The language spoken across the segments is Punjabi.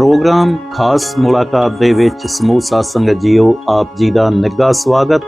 ਪ੍ਰੋਗਰਾਮ ਖਾਸ ਮੁਲਾਕਾਤ ਦੇ ਵਿੱਚ ਸਮੂਹ ਸਾਧ ਸੰਗਤ ਜੀਓ ਆਪ ਜੀ ਦਾ ਨਿੱਘਾ ਸਵਾਗਤ।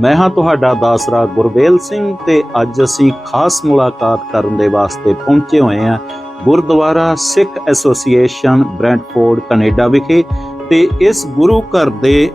ਮੈਂ ਹਾਂ ਤੁਹਾਡਾ ਦਾਸਰਾ ਗੁਰਬੇਲ ਸਿੰਘ ਤੇ ਅੱਜ ਅਸੀਂ ਖਾਸ ਮੁਲਾਕਾਤ ਕਰਨ ਦੇ ਵਾਸਤੇ ਪਹੁੰਚੇ ਹੋਏ ਹਾਂ gurdwara Sikh association Brantford, Canada ਵਿਖੇ ਤੇ ਇਸ ਗੁਰੂ ਘਰ ਦੇ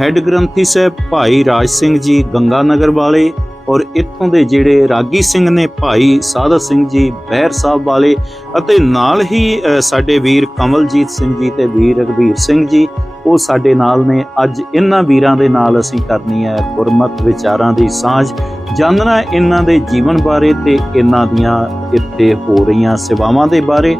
ਹੈੱਡ ਗ੍ਰੰਥੀ ਸਾਹਿਬ ਭਾਈ ਰਾਜ ਸਿੰਘ ਜੀ ਗੰਗਾ ਨਗਰ ਵਾਲੇ ਔਰ ਇੱਥੋਂ ਦੇ ਜਿਹੜੇ ਰਾਗੀ ਸਿੰਘ ਨੇ ਭਾਈ ਸਾਧਾ ਸਿੰਘ ਜੀ, ਬਹਿਰ ਸਾਹਿਬ ਵਾਲੇ ਅਤੇ ਨਾਲ ਹੀ ਸਾਡੇ ਵੀਰ ਕਮਲਜੀਤ ਸਿੰਘ ਜੀ ਤੇ ਵੀਰ ਰਘਬੀਰ ਸਿੰਘ ਜੀ, ਉਹ ਸਾਡੇ ਨਾਲ ਨੇ। ਅੱਜ ਇਹਨਾਂ ਵੀਰਾਂ ਦੇ ਨਾਲ ਅਸੀਂ ਕਰਨੀ ਹੈ ਗੁਰਮਤ ਵਿਚਾਰਾਂ ਦੀ ਸਾਂਝ। ਜਾਣਨਾ ਇਹਨਾਂ ਦੇ ਜੀਵਨ ਬਾਰੇ ਤੇ ਇਹਨਾਂ ਦੀਆਂ ਇੱਥੇ ਹੋ ਰਹੀਆਂ ਸੇਵਾਵਾਂ ਦੇ ਬਾਰੇ।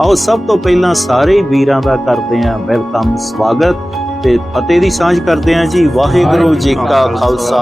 ਆਓ ਸਭ ਤੋਂ ਪਹਿਲਾਂ ਸਾਰੇ ਵੀਰਾਂ ਦਾ ਕਰਦੇ ਹਾਂ ਵੈਲਕਮ ਸਵਾਗਤ। ਤੇ ਫਤਿਹ ਦੀ ਸਾਂਝ ਕਰਦੇ ਹਾਂ ਜੀ। ਵਾਹਿਗੁਰੂ ਜੀ ਕਾ ਖਾਲਸਾ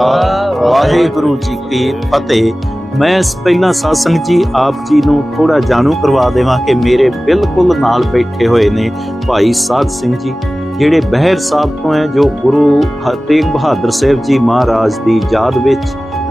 ਵਾਹਿਗੁਰੂ ਜੀ ਕੀ ਫਤਿਹ। ਮੈਂ ਇਸ ਪਹਿਲਾਂ ਸਾਸੰਗ ਜੀ ਆਪ ਜੀ ਨੂੰ ਥੋੜਾ ਜਾਣੂ ਕਰਵਾ ਦੇਵਾਂ ਕਿ ਮੇਰੇ ਬਿਲਕੁਲ ਨਾਲ ਬੈਠੇ ਹੋਏ ਨੇ ਭਾਈ ਸਾਧ ਸਿੰਘ ਜੀ ਜਿਹੜੇ ਬਹਿਰ ਸਾਹਿਬ ਤੋਂ ਹੈ ਜੋ ਗੁਰੂ ਤੇਗ ਬਹਾਦਰ ਸਾਹਿਬ ਜੀ ਮਹਾਰਾਜ ਦੀ ਯਾਦ ਵਿੱਚ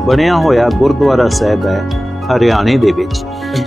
ਬਣਿਆ ਹੋਇਆ ਗੁਰਦੁਆਰਾ ਸਾਹਿਬ ਹੈ। ਹਰਿਆਣੇ ਦੇ ਵਿੱਚ।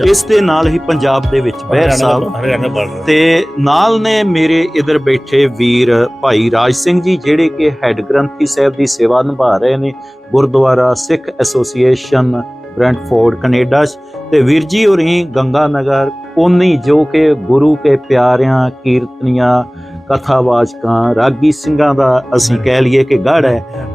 ਇਸ ਦੇ ਨਾਲ ਹੀ ਪੰਜਾਬ ਦੇ ਵਿੱਚ ਬਹਿਰ ਸਾਹਿਬ ਤੇ ਨਾਲ ਨੇ ਮੇਰੇ ਇਧਰ ਬੈਠੇ ਵੀਰ ਭਾਈ ਰਾਜ ਸਿੰਘ ਜੀ ਜਿਹੜੇ ਕਿ ਹੈੱਡ ਗ੍ਰੰਥੀ ਸਾਹਿਬ ਦੀ ਸੇਵਾ ਨਿਭਾ ਰਹੇ ਨੇ gurdwara Sikh association Brantford Canada ਤੇ ਵੀਰ ਜੀ ਹੋਰੀ ਗੰਗਾ ਨਗਰ ਕੋਨੀ ਜੋ ਕਿ ਗੁਰੂ ਕੇ ਪਿਆਰਿਆਂ ਕੀਰਤਨੀਆਂ ਕਥਾਵਾਚਕਾਂ ਰਾਗੀ ਸਿੰਘਾਂ ਦਾ ਅਸੀਂ ਕਹਿ ਲਈਏ ਕਿ ਗੜ ਹੈ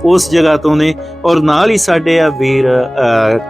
ਉਸ ਜਗ੍ਹਾ ਤੋਂ ਨੇ ਔਰ ਨਾਲ ਹੀ ਸਾਡੇ ਆ ਵੀਰ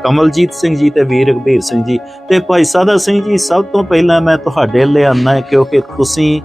ਕਮਲਜੀਤ ਸਿੰਘ ਜੀ ਤੇ ਵੀਰ ਰਘਬੀਰ ਸਿੰਘ ਜੀ ਤੇ ਭਾਈ ਸਾਦਾ ਸਿੰਘ ਜੀ ਸਭ ਤੋਂ ਪਹਿਲਾਂ ਮੈਂ ਤੁਹਾਡੇ ਲਈ ਆਉਣਾ ਹੈ ਕਿਉਂਕਿ ਤੁਸੀਂ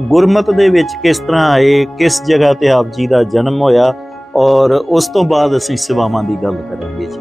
ਗੁਰਮਤ ਦੇ ਵਿੱਚ ਕਿਸ ਤਰ੍ਹਾਂ ਆਏ ਕਿਸ ਜਗ੍ਹਾ ਤੇ ਆਪ ਜੀ ਦਾ ਜਨਮ ਹੋਇਆ ਔਰ ਉਸ ਤੋਂ ਬਾਅਦ ਅਸੀਂ ਸੇਵਾਵਾਂ ਦੀ ਗੱਲ ਕਰਾਂਗੇ ਜੀ।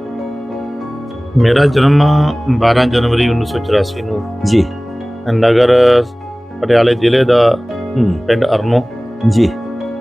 ਮੇਰਾ ਜਨਮ 12 ਜਨਵਰੀ 1984 ਨੂੰ ਜੀ। ਨਗਰ ਪਟਿਆਲੇ ਜ਼ਿਲ੍ਹੇ ਦਾ ਹੂੰ। ਪਿੰਡ ਅਰਨੋ। ਜੀ।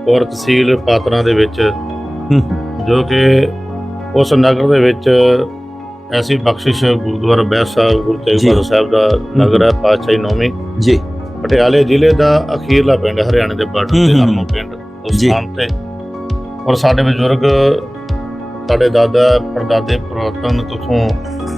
ਔਰ ਤਹਿਸੀਲ ਪਾਤਰਾਂ ਦੇ ਵਿੱਚ। ਹੂੰ, ਜੋ ਕਿ ਉਸ ਨਗਰ ਦੇ ਵਿੱਚ ਐਸੀ ਬਖਸ਼ਿਸ਼ ਗੁਰਦੁਆਰਾ ਬੈਰ ਸਾਹਿਬ ਗੁਰੂ ਤੇਗ। ਬਹਾਦਰ ਸਾਹਿਬ ਦਾ ਨਗਰ ਹੈ ਪਾਤਸ਼ਾਹੀ ਨੌਵੀਂ। ਜੀ। ਪਟਿਆਲੇ ਜ਼ਿਲ੍ਹੇ ਦਾ ਅਖੀਰਲਾ ਪਿੰਡ ਹਰਿਆਣੇ ਦੇ ਬਾਰਡਰ ਤੇ ਹੂੰ। ਅਰਨੋ ਪਿੰਡ ਉਸ। ਸਥਾਨ ਤੇ। ਔਰ ਸਾਡੇ ਬਜ਼ੁਰਗ ਸਾਡੇ ਦਾਦਾ ਪੜਦਾਦੇ ਪੁਰਾਤਨ ਤੋਂ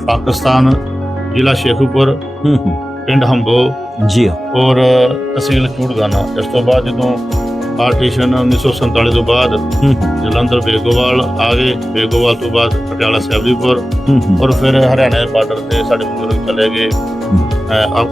ਪਾਕਿਸਤਾਨ ਜ਼ਿਲ੍ਹਾ ਸ਼ੇਖੂਪੁਰ ਹੂੰ, ਪਿੰਡ ਹੰਬੋ। ਜੀ। ਔਰ ਤਹਿਸੀਲ ਚੂੜਗਾਨਾ। ਇਸ ਤੋਂ ਬਾਅਦ ਜਦੋਂ ਪਾਰਟੀਸ਼ਨ 1947 ਤੋਂ ਬਾਅਦ ਜਲੰਧਰ ਬੇਗੋਵਾਲ ਆ ਗਏ। ਬੇਗੋਵਾਲ ਤੋਂ ਬਾਅਦ ਪਟਿਆਲਾ ਹੂੰ, ਔਰ ਫਿਰ ਹਰਿਆਣਾ ਬਾਰਡਰ ਤੇ ਸਾਡੇ ਬਜ਼ੁਰਗ ਚਲੇ ਗਏ।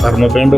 ਅਰਨੋ ਪਿੰਡ।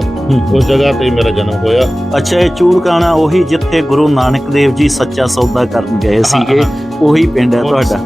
ਉਸ ਜਗ੍ਹਾ ਤੇ ਮੇਰਾ ਜਨਮ ਹੋਇਆ। ਅੱਛਾ ਇਹ ਚੂੜਕਾਣਾ ਉਹੀ ਜਿੱਥੇ ਗੁਰੂ ਨਾਨਕ ਦੇਵ ਜੀ ਸੱਚਾ ਸੌਦਾ ਕਰਨ ਗਏ ਸੀਗੇ। ਉਹੀ ਪਿੰਡ ਹੈ ਤੁਹਾਡਾ।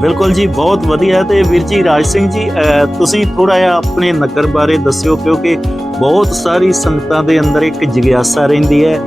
ਬਿਲਕੁਲ ਜੀ, ਬਹੁਤ ਵਧੀਆ ਤੇ ਵੀਰ ਜੀ, ਰਾਜ ਸਿੰਘ ਜੀ ਤੁਸੀਂ ਥੋੜਾ ਜਿਹਾ ਆਪਣੇ ਨਗਰ ਬਾਰੇ ਦੱਸਿਓ, ਕਿਉਂਕਿ ਬਹੁਤ ਸਾਰੀ ਸੰਗਤਾਂ ਦੇ ਅੰਦਰ ਇੱਕ ਜਿਗਿਆਸਾ ਰਹਿੰਦੀ ਹੈ।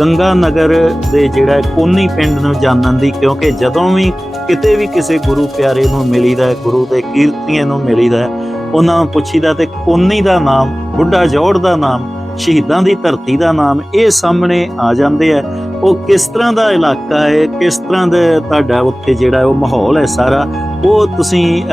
ਗੰਗਾ ਨਗਰ ਦੇ ਜਿਹੜਾ ਕੋਨੀ ਪਿੰਡ ਨੂੰ ਜਾਣਨ ਦੀ, ਕਿਉਂਕਿ ਜਦੋਂ ਵੀ ਕਿਤੇ ਵੀ ਕਿਸੇ ਗੁਰੂ ਪਿਆਰੇ ਨੂੰ ਮਿਲੀਦਾ ਹੈ, ਗੁਰੂ ਦੇ ਕੀਰਤੀਆਂ ਨੂੰ ਮਿਲੀਦਾ ਹੈ, ਉਹਨਾਂ ਨੂੰ ਪੁੱਛੀਦਾ ਤੇ ਕੋਨੀ ਦਾ ਨਾਮ, ਬੁੱਢਾ ਜੋੜ ਦਾ ਨਾਮ ਸ਼ਹੀਦਾਂ ਦੀ ਧਰਤੀ ਦਾ ਨਾਮ ਇਹ ਸਾਹਮਣੇ ਆ ਜਾਂਦੇ ਆ। ਉਹ ਕਿਸ ਤਰ੍ਹਾਂ ਦਾ ਇਲਾਕਾ ਹੈ? ਕਿਸ ਤਰ੍ਹਾਂ ਦਾ ਤੁਹਾਡਾ ਉੱਥੇ ਜਿਹੜਾ ਉਹ ਮਾਹੌਲ ਹੈ ਸਾਰਾ? ਉਹ ਤੁਸੀਂ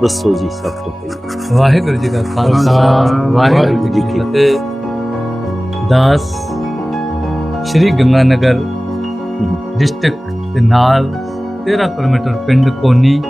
ਦੱਸੋ ਜੀ ਸਭ ਤੋਂ ਪਹਿਲਾਂ। ਵਾਹਿਗੁਰੂ ਜੀ ਕਾ ਖਾਲਸਾ ਵਾਹਿਗੁਰੂ ਜੀ ਕੀ ਫਤਿਹ। ਦਾਸ ਸ਼੍ਰੀ ਗੰਗਾਨਗਰ ਡਿਸਟ੍ਰਿਕਟ ਦੇ ਨਾਲ 13 ਕਿਲੋਮੀਟਰ ਪਿੰਡ ਕੋਨੀ।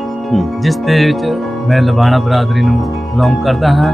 ਜਿਸ ਦੇ ਵਿੱਚ ਮੈਂ ਲਬਾਣਾ ਬਰਾਦਰੀ ਨੂੰ ਬਿਲੋਂਗ ਕਰਦਾ ਹਾਂ।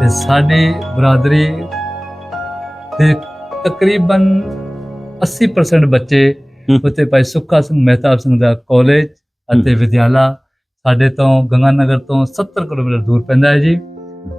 ਤੇ ਸਾਡੀ ਬਰਾਦਰੀ ਦੇ ਤਕਰੀਬਨ 80% ਬੱਚੇ। ਉੱਥੇ ਭਾਈ ਸੁੱਖਾ ਸਿੰਘ ਮਹਿਤਾਬ ਸਿੰਘ ਦਾ ਕਾਲਜ ਅਤੇ ਵਿਦਿਆਲਾ। ਸਾਡੇ ਤੋਂ ਗੰਗਾਨਗਰ ਤੋਂ 70 ਕਿਲੋਮੀਟਰ ਦੂਰ ਪੈਂਦਾ ਹੈ ਜੀ।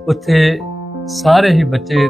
ਉੱਥੇ ਸਾਰੇ ਹੀ ਬੱਚੇ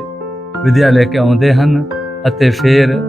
ਵਿਦਿਆ ਲੈ ਕੇ ਆਉਂਦੇ ਹਨ ਅਤੇ ਫਿਰ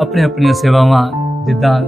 ਆਪਣੀ ਆਪਣੀਆਂ ਸੇਵਾਵਾਂ ਜਿੱਦਾਂ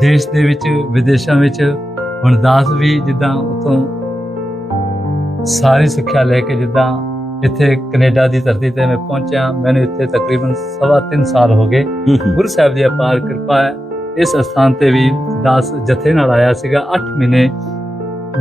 ਦੇਸ਼ ਦੇ ਵਿੱਚ ਵਿਦੇਸ਼ਾਂ ਵਿੱਚ ਹੁਣ ਦਾਸ ਵੀ ਜਿੱਦਾਂ ਉਤੋਂ ਸਾਰੀ ਸਿੱਖਿਆ ਲੈ ਕੇ ਜਿੱਦਾਂ ਇੱਥੇ ਕੈਨੇਡਾ ਦੀ ਧਰਤੀ ਤੇ ਮੈਂ ਪਹੁੰਚਿਆ। ਮੈਨੂੰ ਇੱਥੇ ਤਕਰੀਬਨ ਸਵਾ ਤਿੰਨ ਸਾਲ ਹੋ ਗਏ। ਗੁਰੂ ਸਾਹਿਬ ਦੀ ਅਪਾਰ ਕਿਰਪਾ ਹੈ। ਇਸ ਸਥਾਨ ਤੇ ਵੀ ਦਾਸ ਜਥੇ ਨਾਲ ਆਇਆ ਸੀਗਾ। 8 ਮਹੀਨੇ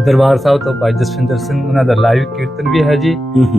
ਦਰਬਾਰ ਸਾਹਿਬ ਤੋਂ ਭਾਈ ਜਸਵਿੰਦਰ ਸਿੰਘ ਉਹਨਾਂ ਦਾ ਲਾਈਵ ਕੀਰਤਨ ਵੀ ਹੈ ਜੀ।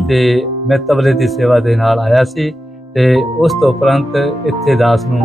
ਤੇ ਮੈਂ ਤਬਲੇ ਦੀ ਸੇਵਾ ਦੇ ਨਾਲ ਆਇਆ ਸੀ। ਤੇ ਉਸ ਤੋਂ ਉਪਰੰਤ ਇੱਥੇ ਦਾਸ ਨੂੰ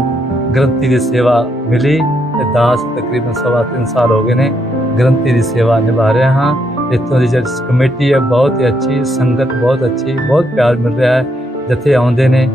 ਗ੍ਰੰਥੀ ਦੀ ਸੇਵਾ ਮਿਲੀ। ਤੇ ਦਾਸ ਤਕਰੀਬਨ ਸਵਾ ਤਿੰਨ ਸਾਲ ਹੋ ਗਏ ਨੇ ਗ੍ਰੰਥੀ ਦੀ ਸੇਵਾ ਨਿਭਾ ਰਿਹਾ ਹਾਂ। ਇੱਥੋਂ ਦੀ ਜਿਹੜੀ ਕਮੇਟੀ ਹੈ, ਬਹੁਤ ਹੀ ਅੱਛੀ, ਸੰਗਤ ਬਹੁਤ ਅੱਛੀ, ਬਹੁਤ ਪਿਆਰ ਮਿਲ ਰਿਹਾ ਹੈ। ਜਿੱਥੇ ਆਉਂਦੇ ਨੇ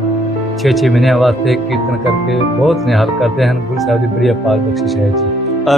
6-6 ਮਹੀਨਿਆਂ ਵਾਸਤੇ ਕੀਰਤਨ ਕਰਕੇ ਬਹੁਤ ਨਿਹਾਲ ਕਰਦੇ ਹਨ, ਗੁਰੂ ਸਾਹਿਬ ਦੀ ਬੜੀ ਅਪਾਰ ਬਖਸ਼ਿਸ਼ ਹੈ ਜੀ।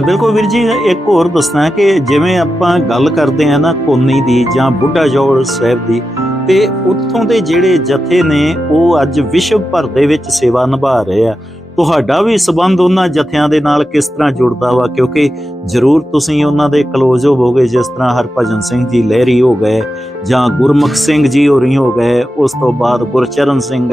ਬਿਲਕੁਲ ਵੀਰ ਜੀ, ਇੱਕ ਹੋਰ ਦੱਸਣਾ ਕਿ ਜਿਵੇਂ ਆਪਾਂ ਗੱਲ ਕਰਦੇ ਆ ਨਾ ਕੋਨੀ ਦੀ ਜਾਂ ਬੁੱਢਾ ਜੋੜ ਸਾਹਿਬ ਦੀ, ਤੇ ਉੱਥੋਂ ਦੇ ਜਿਹੜੇ ਜਥੇ ਨੇ, ਉਹ ਅੱਜ ਵਿਸ਼ਵ ਭਰ ਦੇ ਵਿੱਚ ਸੇਵਾ ਨਿਭਾ ਰਹੇ ਆ। ਤੁਹਾਡਾ ਵੀ ਸਬੰਧ ਉਹਨਾਂ ਜਥਿਆਂ ਦੇ ਨਾਲ ਕਿਸ ਤਰ੍ਹਾਂ ਜੁੜਦਾ ਵਾ? ਕਿਉਂਕਿ ਜ਼ਰੂਰ ਤੁਸੀਂ ਉਹਨਾਂ ਦੇ ਕਲੋਜ਼ ਹੋਵੋਗੇ ਜਿਸ ਤਰ੍ਹਾਂ ਹਰਭਜਨ ਸਿੰਘ ਜੀ ਲਹਿਰੀ ਹੋ ਗਏ ਜਾਂ ਗੁਰਮੁਖ ਸਿੰਘ ਜੀ ਹੋਰੀ ਹੋ ਗਏ ਉਸ ਤੋਂ ਬਾਅਦ ਗੁਰਚਰਨ ਸਿੰਘ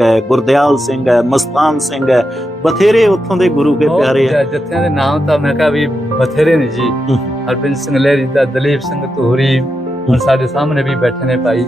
ਹੈ ਗੁਰਦਿਆਲ ਸਿੰਘ ਹੈ ਮਸਤਾਨ ਸਿੰਘ ਹੈ ਬਥੇਰੇ ਉੱਥੋਂ ਦੇ ਗੁਰੂ ਕੇ ਪਿਆਰੇ ਆ। ਜਥਿਆਂ ਦੇ ਨਾਮ ਤਾਂ ਮੈਂ ਕਿਹਾ ਵੀ ਬਥੇਰੇ ਨੇ ਜੀ। ਹੂੰ। ਹਰਪਿੰਦਰ ਸਿੰਘ ਲਹਿਰੀ ਦਾ ਦਲੀਪ ਸਿੰਘ ਧੂਰੀ ਹੁਣ ਸਾਡੇ ਸਾਹਮਣੇ ਵੀ ਬੈਠੇ ਨੇ ਭਾਈ।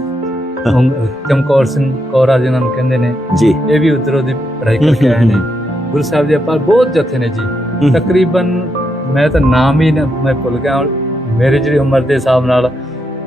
ਚਮਕੌਰ ਸਿੰਘ ਕੋਰਾ ਜਿਨ੍ਹਾਂ ਨੂੰ ਕਹਿੰਦੇ ਨੇ ਜੀ। ਇਹ ਵੀ ਉਧਰੋਂ ਦੀ ਪੜ੍ਹਾਈ ਕਰਕੇ ਆਏ ਨੇ। ਗੁਰੂ ਸਾਹਿਬ ਦੇ ਪਰ ਬਹੁਤ ਜਥੇ ਨੇ ਜੀ। ਤਕਰੀਬਨ ਮੈਂ ਤਾਂ ਨਾਮ ਹੀ ਨਾ ਮੈਂ ਭੁੱਲ ਗਿਆ ਮੇਰੇ ਜਿਹੜੀ ਉਮਰ ਦੇ ਹਿਸਾਬ ਨਾਲ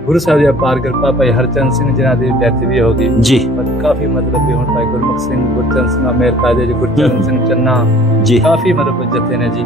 ਗੁਰੂ ਸਾਹਿਬ ਦੀ ਅਪਾਰ ਕਿਰਪਾ ਭਾਈ ਹਰਚੰਦ ਸਿੰਘ ਜਿਨ੍ਹਾਂ ਦੀ ਡੈਥ ਵੀ ਹੋ ਗਈ। ਜੀ। ਕਾਫੀ ਮਤਲਬ ਵੀ ਹੁਣ ਭਾਈ ਗੁਰਮੁਖ ਸਿੰਘ ਗੁਰਚਰਨ ਸਿੰਘ ਅਮੇਰ ਕਾਦੇ ਜੀ ਗੁਰਚਰਨ ਸਿੰਘ ਚੰਨਾ ਜੀ। ਕਾਫੀ ਮਤਲਬ ਜਥੇ ਨੇ ਜੀ।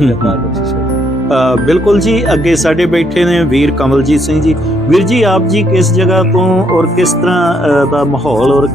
ਦੇ ਅਪਾਰ ਬਖਸ਼ਿਸ਼ ਬਿਲਕੁਲ ਜੀ ਅੱਗੇ ਸਾਡੇ ਬੈਠੇ ਨੇ ਵੀਰ ਕਮਲਜੀਤ ਸਿੰਘ ਜੀ। ਵੀਰ ਜੀ ਆਪ ਜੀ ਕਿਸ ਜਗ੍ਹਾ ਤੋਂ ਔਰ ਕਿਸ ਤਰ੍ਹਾਂ ਦਾ ਮਾਹੌਲ ਔਰ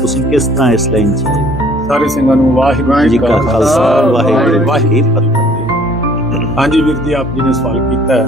ਤੁਸੀਂ ਕਿਸ ਤਰ੍ਹਾਂ ਇਸ ਲਾਈਨ 'ਚ ਆਏ? ਸਾਰੇ ਸਿੰਘਾਂ ਨੂੰ ਵਾਹਿਗੁਰੂ ਜੀ ਕਾ ਖਾਲਸਾ ਵਾਹਿਗੁਰੂ ਜੀ ਕੀ ਫਤਿਹ। ਹਾਂਜੀ ਵੀਰ ਜੀ ਆਪ ਜੀ ਨੇ ਸਵਾਲ ਕੀਤਾ ਹੈ।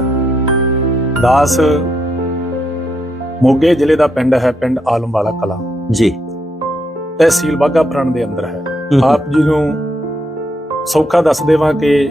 ਦਾਸ ਮੋਗੇ ਜ਼ਿਲ੍ਹੇ ਦਾ ਪਿੰਡ ਹੈ ਪਿੰਡ ਆਲਮਵਾਲਾ ਕਲਾ। ਜੀ। ਤਹਿਸੀਲ ਬਾਗਾ ਪੁਰਾਣ ਦੇ ਅੰਦਰ ਹੈ। ਆਪ ਜੀ ਨੂੰ ਸੌਖਾ ਦੱਸ ਦੇਵਾਂ ਕਿ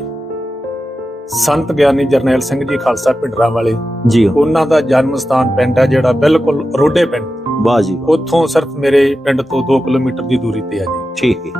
ਸੰਤ ਗਿਆਨੀ ਜਰਨੈਲ ਸਿੰਘ ਜੀ ਖਾਲਸਾ ਪਿੰਡਰਾਂ ਵਾਲੇ ਜੀ। ਉਹਨਾਂ ਦਾ ਜਨਮ ਸਥਾਨ ਪਿੰਡ ਹੈ ਜਿਹੜਾ ਬਿਲਕੁਲ ਰੋਡੇ ਪਿੰਡ। ਵਾਹ ਜੀ ਉੱਥੋਂ ਸਿਰਫ ਮੇਰੇ ਪਿੰਡ ਤੋਂ 2 ਕਿਲੋਮੀਟਰ ਦੀ ਦੂਰੀ ਤੇ ਹੈ ਜੀ। ਠੀਕ ਹੈ।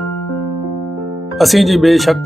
ਅਸੀਂ ਜੀ ਬੇਸ਼ੱਕ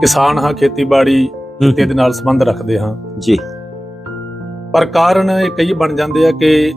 ਕਿਸਾਨ ਹਾਂ ਖੇਤੀਬਾੜੀ ਤੇ ਦੇ ਨਾਲ ਸੰਬੰਧ ਰੱਖਦੇ ਹਾਂ। ਜੀ। ਪਰ ਕਾਰਨ ਇਹ ਕਈ ਬਣ ਜਾਂਦੇ ਆ ਕਿ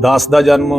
ਦਾਸ ਦਾ ਜਨਮ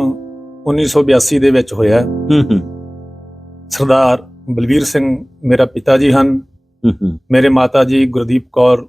1982 ਦੇ ਵਿੱਚ ਹੋਇਆ। ਹੈ। ਹੂੰ। ਹੂੰ ਸਰਦਾਰ ਬਲਵੀਰ ਸਿੰਘ ਮੇਰਾ ਪਿਤਾ ਜੀ ਹਨ। ਮੇਰੇ ਮਾਤਾ ਜੀ ਗੁਰਦੀਪ ਕੌਰ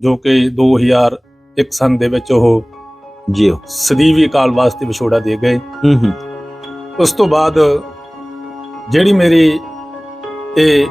ਜੋ ਕਿ 2001 ਸਨ ਦੇ ਵਿੱਚ ਉਹ ਜੀ ਸਦੀਵੀ ਕਾਲ ਵਾਸਤੇ ਵਿਛੋੜਾ ਦੇ ਗਏ। ਹੂੰ ਹੂੰ। ਉਸ ਤੋਂ ਬਾਅਦ ਜਿਹੜੀ ਮੇਰੀ ਇਹ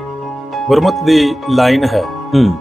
ਗੁਰਮਤ ਦੀ ਲਾਈਨ ਹੈ ਹੂੰ।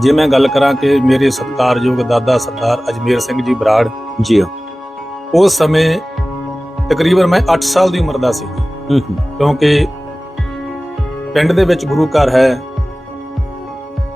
ਜੇ ਮੈਂ ਗੱਲ ਕਰਾਂ ਕਿ ਮੇਰੇ ਸਤਿਕਾਰਯੋਗ ਦਾਦਾ ਸਰਦਾਰ ਅਜਮੇਰ ਸਿੰਘ ਜੀ ਬਰਾੜ ਜੀ ਉਸ ਸਮੇਂ ਤਕਰੀਬਨ ਮੈਂ 8 ਸਾਲ ਦੀ ਉਮਰ ਦਾ ਸੀ। ਹੂੰ ਹੂੰ। ਕਿਉਂਕਿ ਪਿੰਡ ਦੇ ਵਿੱਚ ਗੁਰੂ ਘਰ ਹੈ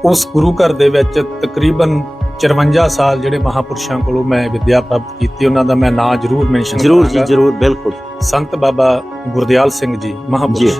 ਉਸ ਗੁਰੂ ਘਰ ਦੇ ਵਿੱਚ ਤਕਰੀਬਨ 54 ਸਾਲ ਜਿਹੜੇ ਮਹਾਪੁਰਸ਼ਾਂ ਕੋਲੋਂ ਮੈਂ ਵਿੱਦਿਆ ਪ੍ਰਾਪਤ ਕੀਤੀ ਉਹਨਾਂ ਦਾ ਮੈਂ ਨਾਂ ਜ਼ਰੂਰ ਮੈਂਸ਼ਨ ਜਰੂਰ ਜੀ ਜਰੂਰ ਬਿਲਕੁਲ। ਸੰਤ ਬਾਬਾ ਗੁਰਦਿਆਲ ਸਿੰਘ ਜੀ ਮਹਾਪੁਰਸ਼।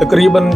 ਤਕਰੀਬਨ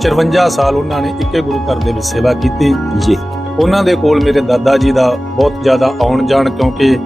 54 ਸਾਲ ਉਹਨਾਂ ਨੇ ਇੱਕੇ ਗੁਰੂ ਘਰ ਦੇ ਵਿੱਚ ਸੇਵਾ ਕੀਤੀ। ਜੀ। ਉਹਨਾਂ ਦੇ ਕੋਲ ਮੇਰੇ ਦਾਦਾ ਜੀ ਦਾ ਬਹੁਤ ਜ਼ਿਆਦਾ ਆਉਣ ਜਾਣ ਕਿਉਂਕਿ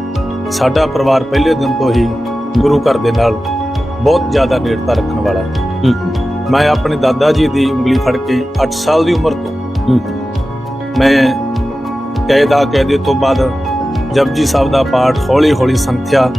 ਸਾਡਾ ਪਰਿਵਾਰ ਪਹਿਲੇ ਦਿਨ ਤੋਂ ਹੀ ਗੁਰੂ ਘਰ ਦੇ ਨਾਲ ਬਹੁਤ ਜ਼ਿਆਦਾ ਨੇੜਤਾ ਰੱਖਣ ਵਾਲਾ ਹੈ। ਮੈਂ ਆਪਣੇ ਦਾਦਾ ਜੀ ਦੀ ਉਂਗਲੀ ਫੜ ਕੇ 8 ਸਾਲ ਦੀ ਉਮਰ ਤੋਂ ਮੈਂ ਕੈਦਾ ਕੈਦੇ ਤੋਂ ਬਾਅਦ ਜਪਜੀ ਸਾਹਿਬ ਦਾ ਪਾਠ ਹੌਲੀ ਹੌਲੀ ਸੰਥਿਆ।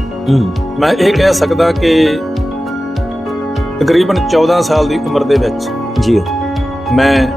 ਮੈਂ ਇਹ ਕਹਿ ਸਕਦਾ ਕਿ ਤਕਰੀਬਨ 14 ਸਾਲ ਦੀ ਉਮਰ ਦੇ ਵਿੱਚ ਜੀ। ਮੈਂ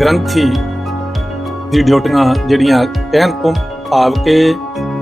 ਗ੍ਰੰਥੀ ਦੀ ਡਿਊਟੀਆਂ ਜਿਹੜੀਆਂ ਕਹਿਣ ਤੋਂ ਭਾਵ ਕਿ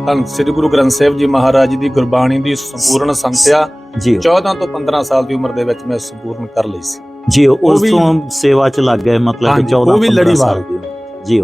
ਧੰਨ ਸ੍ਰੀ ਗੁਰੂ ਗ੍ਰੰਥ ਸਾਹਿਬ ਜੀ ਮਹਾਰਾਜ ਦੀ ਗੁਰਬਾਣੀ ਦੀ ਸੰਪੂਰਨ ਸੰਥਿਆ ਜੀ। 14 ਤੋਂ 15 ਸਾਲ ਦੀ ਉਮਰ ਦੇ ਵਿੱਚ ਮੈਂ ਸੰਪੂਰਨ ਕਰ ਲਈ ਸੀ। ਜੀ ਉਸ ਤੋਂ ਸੇਵਾ ਚ ਲੱਗ ਗਏ ਮਤਲਬ ਕਿ ਹਾਂਜੀ, 14 ਉਹ ਵੀ 15 ਲੜੀਵਾਰ। ਸਾਲ ਜੀ।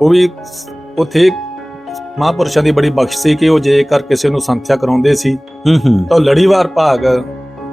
ਉਹ ਵੀ ਉਥੇ ਮਹਾਂਪੁਰਸ਼ਾਂ ਦੀ ਬੜੀ ਬਖਸ਼ ਸੀ ਕਿ ਉਹ ਜੇਕਰ ਕਿਸੇ ਨੂੰ ਸੰਥਿਆ ਕਰਾਉਂਦੇ ਸੀ ਹੂੰ ਹੂੰ। ਤਾਂ ਲੜੀਵਾਰ ਭਾਗ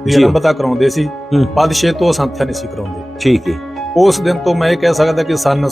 ਦੀ। ਆਰੰਭਤਾ ਕਰਾਉਂਦੇ ਸੀ। ਪਦਸ਼ੇ ਤੋਂ ਸੰਥਿਆ ਨਹੀਂ ਸੀ ਕਰਾਉਂਦੇ। ਠੀਕ ਹੈ। ਉਸ ਦਿਨ ਤੋਂ ਮੈਂ ਇਹ ਕਹਿ ਸਕਦਾ ਕਿ ਸਨ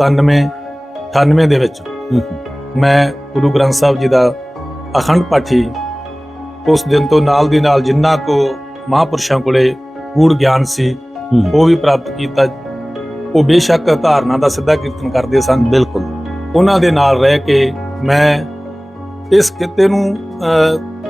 97 98 ਦੇ ਵਿੱਚ ਮੈਂ ਗੁਰੂ ਗ੍ਰੰਥ ਸਾਹਿਬ ਜੀ ਦਾ ਅਖੰਡ ਪਾਠੀ ਉਸ ਦਿਨ ਤੋਂ ਨਾਲ ਦੀ ਨਾਲ ਜਿੰਨਾ ਕੋ ਮਹਾਂਪੁਰਸ਼ਾਂ ਕੋਲੇ ਗੂੜ ਗਿਆਨ ਸੀ ਉਹ ਵੀ ਪ੍ਰਾਪਤ ਕੀਤਾ ਉਹ ਬੇਸ਼ੱਕ ਧਾਰਨਾ ਦਾ ਸਿੱਧਾ ਕੀਰਤਨ ਕਰਦੇ ਸਨ। ਬਿਲਕੁਲ। ਉਹਨਾਂ ਦੇ ਨਾਲ ਰਹਿ ਕੇ ਮੈਂ ਇਸ ਕਿੱਤੇ ਨੂੰ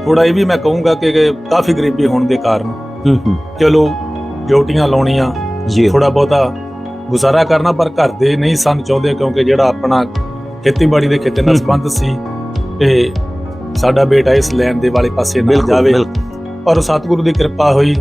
ਥੋੜਾ ਇਹ ਵੀ ਮੈਂ ਕਹੂੰਗਾ ਕਿ ਕਾਫੀ ਗਰੀਬੀ ਹੋਣ ਦੇ ਕਾਰਨ ਹੂੰ ਹੂੰ। ਚਲੋ ਡਿਊਟੀਆਂ ਲਾਉਣੀਆਂ ਥੋੜਾ ਬਹੁਤਾ ਗੁਜ਼ਾਰਾ ਕਰਨਾ ਪਰ ਘਰ ਦੇ ਨਹੀਂ ਸਨ ਚਾਹੁੰਦੇ ਕਿਉਂਕਿ ਜਿਹੜਾ ਆਪਣਾ ਖੇਤੀਬਾੜੀ ਦੇ ਖੇਤੇ ਨਾਲ। ਸੰਬੰਧ ਸੀ ਤੇ ਸਾਡਾ ਬੇਟਾ ਇਸ ਲੈਣ ਦੇ ਵਾਲੇ ਪਾਸੇ ਨਾ ਜਾਵੇ। ਔਰ ਸਤਿਗੁਰੂ ਦੀ ਕਿਰਪਾ ਹੋਈ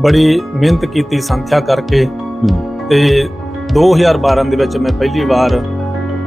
ਬੜੀ ਮਿਹਨਤ ਕੀਤੀ ਸੰਥਿਆ ਕਰਕੇ। ਹੂੰ। ਤੇ 2012 ਦੇ ਵਿੱਚ ਮੈਂ ਪਹਿਲੀ ਵਾਰ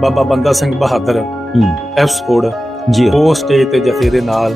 ਬਾਬਾ ਬੰਦਾ ਸਿੰਘ ਬਹਾਦਰ ਹੂੰ। ਐਫਸਫੋਰਡ ਜੀ ਉਹ ਸਟੇਜ ਤੇ ਜਥੇ ਦੇ ਨਾਲ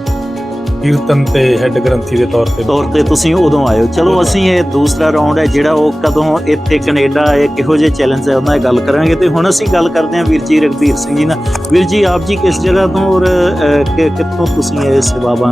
ਕੀਰਤਨ ਤੇ ਹੈੱਡ ਗ੍ਰੰਥੀ ਦੇ ਤੌਰ ਤੇ। ਤੌਰ ਤੇ ਤੁਸੀਂ ਉਦੋਂ ਆਏ ਹੋ। ਚਲੋ ਅਸੀਂ ਇਹ ਦੂਸਰਾ ਰਾਉਂਡ ਹੈ ਜਿਹੜਾ ਉਹ ਕਦੋਂ ਇੱਥੇ ਕੈਨੇਡਾ ਆਏ ਕਿਹੋ ਜਿਹੇ ਚੈਲੰਜ ਹੈ ਉਹਨਾਂ ਦੀ ਗੱਲ ਕਰਾਂਗੇ। ਤੇ ਹੁਣ ਅਸੀਂ ਗੱਲ ਕਰਦੇ ਹਾਂ ਵੀਰ ਜੀ ਰਗਵੀਰ ਸਿੰਘ ਜੀ ਨਾਲ। ਵੀਰ ਜੀ ਆਪ ਜੀ ਕਿਸ ਜਗ੍ਹਾ ਤੋਂ ਔਰ ਕਿੱਥੋਂ ਤੁਸੀਂ ਇਹ ਸੇਵਾਵਾਂ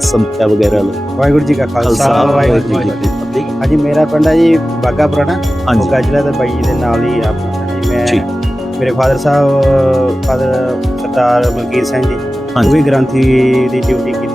ਸੰਥਿਆ ਵਗੈਰਾ ਲਈ ਵਾਹਿਗੁਰੂ ਜੀ ਕਾ ਖਾਲਸਾ ਵਾਹਿਗੁਰੂ ਜੀ ਕੀ ਫਤਿਹ। ਹਾਂਜੀ ਮੇਰਾ ਪਿੰਡ ਹੈ ਜੀ ਬਾਗਾ ਪੁਰਾਣਾ। ਹਾਂਜੀ। ਮੋਗਾ ਜ਼ਿਲ੍ਹਾ ਦਾ ਬਾਈ ਜੀ ਦੇ ਨਾਲ ਹੀ ਆਪਣਾ। ਜੀ। ਮੈਂ ਮੇਰੇ ਫਾਦਰ ਸਾਹਿਬ ਫਾਦਰ ਸਰਦਾਰ ਮਲਕੀਤ ਸਿੰਘ ਜੀ ਉਹ ਵੀ ਗ੍ਰੰਥੀ ਦੀ ਡਿਊਟੀ ਕੀਤੀ।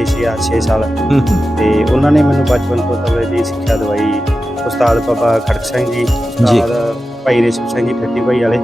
ਮਲੇਸ਼ੀਆ 6 ਸਾਲ। ਤੇ ਉਹਨਾਂ ਨੇ ਮੈਨੂੰ ਬਚਪਨ ਤੋਂ ਤਬਲੇ ਦੀ ਸਿੱਖਿਆ ਦਵਾਈ। ਉਸਤਾਦ ਬਾਬਾ ਖੜਕ ਸਿੰਘ ਜੀ ਉਸਤਾਦ ਭਾਈ ਰੇਸ਼ਮ ਸਿੰਘ ਜੀ ਠੱਟੀ ਭਾਈ ਵਾਲੇ।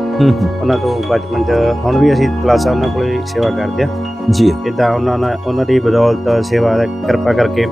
ਉਹਨਾਂ ਤੋਂ ਬਚਪਨ 'ਚ ਹੁਣ ਵੀ ਅਸੀਂ ਕਲਾਸਾਂ ਉਹਨਾਂ ਕੋਲੇ ਸੇਵਾ ਕਰਦੇ ਆ ਜੀ। ਇਦਾਂ ਉਹਨਾਂ ਨਾਲ ਉਹਨਾਂ ਦੀ ਬਦੌਲਤ ਸੇਵਾ ਦਾ ਕਿਰਪਾ ਕਰਕੇ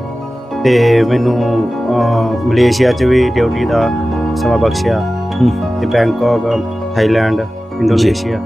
ਤੇ ਮੈਨੂੰ ਮਲੇਸ਼ੀਆ 'ਚ ਵੀ ਡਿਊਟੀ ਦਾ ਸਮਾਂ ਬਖਸ਼ਿਆ। ਤੇ ਬੈਂਕਾਕ ਥਾਈਲੈਂਡ ਇੰਡੋਨੇਸ਼ੀਆ।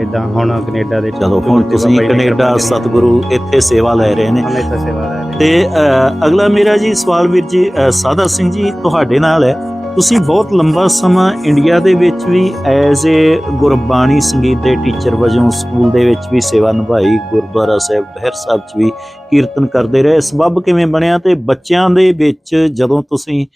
ਇਦਾਂ ਹੁਣ ਕੈਨੇਡਾ ਦੇ ਚਲੋ ਹੁਣ ਤੁਸੀਂ ਕੈਨੇਡਾ ਸਤਿਗੁਰੂ ਇੱਥੇ ਸੇਵਾ ਲੈ ਰਹੇ ਨੇ। ਤਾਂ ਸੇਵਾ ਲੈ ਰਹੇ ਤੇ ਅ, ਅਗਲਾ ਮੇਰਾ ਜੀ ਸਵਾਲ ਵੀਰ ਜੀ ਅ, ਸਾਦਾ ਸਿੰਘ ਜੀ ਤੁਹਾਡੇ ਨਾਲ ਹੈ। ਤੁਸੀਂ ਬਹੁਤ ਲੰਬਾ ਸਮਾਂ ਇੰਡੀਆ ਦੇ ਵਿੱਚ ਵੀ ਐਜ਼ ਏ ਗੁਰਬਾਣੀ ਸੰਗੀਤ ਦੇ ਟੀਚਰ ਵਜੋਂ ਸਕੂਲ ਦੇ ਵਿੱਚ ਵੀ ਸੇਵਾ ਨਿਭਾਈ ਗੁਰਦੁਆਰਾ ਸਾਹਿਬ ਬਹਿਰ ਸਾਹਿਬ 'ਚ ਵੀ ਕੀਰਤਨ ਕਰਦੇ ਰਹੇ। ਸਬਬ ਕਿਵੇਂ ਬਣਿਆ ਤੇ ਬੱਚਿਆਂ ਦੇ ਵਿੱਚ ਜਦੋਂ ਤੁਸੀਂ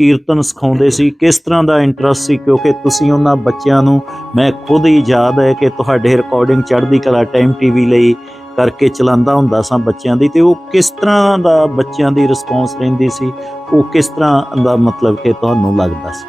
ਕੀਰਤਨ ਸਿਖਾਉਂਦੇ ਸੀ ਕਿਸ ਤਰ੍ਹਾਂ ਦਾ ਇੰਟਰਸਟ ਸੀ? ਕਿਉਂਕਿ ਤੁਸੀਂ ਉਹਨਾਂ ਬੱਚਿਆਂ ਨੂੰ ਮੈਂ ਖੁਦ ਹੀ ਯਾਦ ਹੈ ਕਿ ਤੁਹਾਡੇ ਰਿਕਾਰਡਿੰਗ ਚੜ੍ਹਦੀ ਕਲਾ ਟਾਈਮ ਟੀਵੀ ਲਈ ਕਰਕੇ ਚਲਾਉਂਦਾ ਹੁੰਦਾ ਸਾਂ ਬੱਚਿਆਂ ਦੀ ਤੇ ਉਹ ਕਿਸ ਤਰ੍ਹਾਂ ਦਾ ਬੱਚਿਆਂ ਦੀ ਰਿਸਪੌਂਸ ਰਹਿੰਦੀ ਸੀ? ਉਹ ਕਿਸ ਤਰ੍ਹਾਂ ਦਾ ਮਤਲਬ ਕਿ ਤੁਹਾਨੂੰ ਲੱਗਦਾ ਸੀ?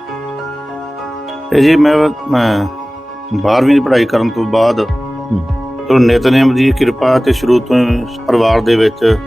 ਤੇ ਜੀ ਮੈਂ ਮੈਂ 12ਵੀਂ ਦੀ ਪੜ੍ਹਾਈ ਕਰਨ ਤੋਂ ਬਾਅਦ ਚਲੋ ਨਿਤਨੇਮ ਦੀ ਕਿਰਪਾ ਤੇ ਸ਼ੁਰੂ ਤੋਂ ਪਰਿਵਾਰ ਦੇ ਵਿੱਚ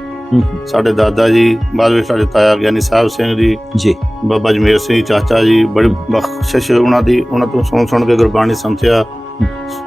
ਸਾਡੇ ਦਾਦਾ ਜੀ ਬਾਅਦ ਵਿੱਚ ਸਾਡੇ ਤਾਇਆ ਗਿਆਨੀ ਸਾਹਿਬ ਸਿੰਘ ਜੀ ਜੀ। ਬਾਬਾ ਜਮੇਰ ਸਿੰਘ ਚਾਚਾ ਜੀ ਬੜੀ ਬਖਸ਼ਿਸ਼ ਉਹਨਾਂ ਦੀ ਉਹਨਾਂ ਤੋਂ ਸੁਣ ਸੁਣ ਕੇ ਗੁਰਬਾਣੀ ਸੰਥਿਆ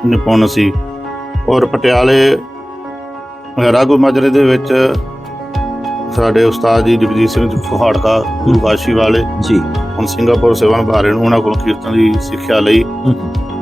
ਨਿਪੁੰਨ ਸੀ। ਔਰ ਪਟਿਆਲੇ ਰਾਗੋ ਮਾਜਰੇ ਦੇ ਵਿੱਚ ਸਾਡੇ ਉਸਤਾਦ ਜੀ ਜਗਜੀਤ ਸਿੰਘ ਜੀ ਫੁਹਾੜਕਾ ਗੁਰੂ ਕਾਸ਼ੀ ਵਾਲੇ ਜੀ। ਹੁਣ ਸਿੰਗਾਪੁਰ ਸੇਵਾ ਨਿਭਾ ਰਹੇ ਨੇ ਉਹਨਾਂ ਕੋਲ ਕੀਰਤਨ ਦੀ ਸਿੱਖਿਆ ਲਈ।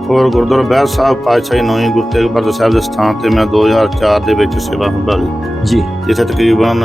ਹੂੰ ਹੂੰ, ਔਰ ਗੁਰਦੁਆਰਾ ਬਹਿਰ ਸਾਹਿਬ ਪਾਤਸ਼ਾਹੀ ਨੌਵੀਂ ਗੁਰੂ ਤੇਗ ਬਹਾਦਰ ਸਾਹਿਬ ਦੇ ਸਥਾਨ ਤੇ ਮੈਂ 2004 ਦੇ ਵਿੱਚ ਸੇਵਾ ਸੰਭਾਲੀ ਜੀ। ਜਿੱਥੇ ਤਕਰੀਬਨ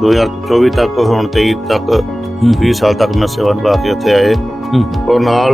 2024 ਤੱਕ ਹੁਣ 23 ਤੱਕ ਹੂੰ। 20 ਸਾਲ ਤੱਕ ਮੈਂ ਸੇਵਾ ਨਿਭਾ ਕੇ ਉੱਥੇ ਆਏ। ਔਰ ਨਾਲ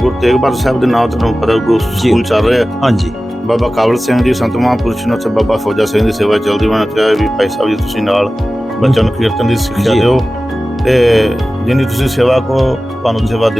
ਗੁਰੂ ਤੇਗ ਬਹਾਦਰ ਸਾਹਿਬ ਦੇ ਨਾਮ ਤੋਂ ਗੁਰੂ ਸਕੂਲ ਚੱਲ ਰਿਹਾ। ਹਾਂਜੀ। ਬਾਬਾ ਕਾਬਲ ਸਿੰਘ ਜੀ ਸੰਤ ਮਹਾਂਪੁਰਸ਼ ਨੂੰ ਤੇ ਬਾਬਾ ਫੌਜਾ ਸਿੰਘ ਦੀ ਸੇਵਾ ਚੱਲਦੀ। ਬਣਾ ਚਾਹੇ ਵੀ ਭਾਈ ਸਾਹਿਬ ਜੀ ਤੁਸੀਂ ਨਾਲ ਬੱਚਿਆਂ ਨੂੰ ਕੀਰਤਨ ਦੀ ਸਿੱਖਿਆ। ਦਿਓ। ਤੇ ਜਿੰਨੀ ਤੁਸੀਂ ਸੇਵਾ ਕੋ ਤੁਹਾਨੂੰ ਸੇਵਾ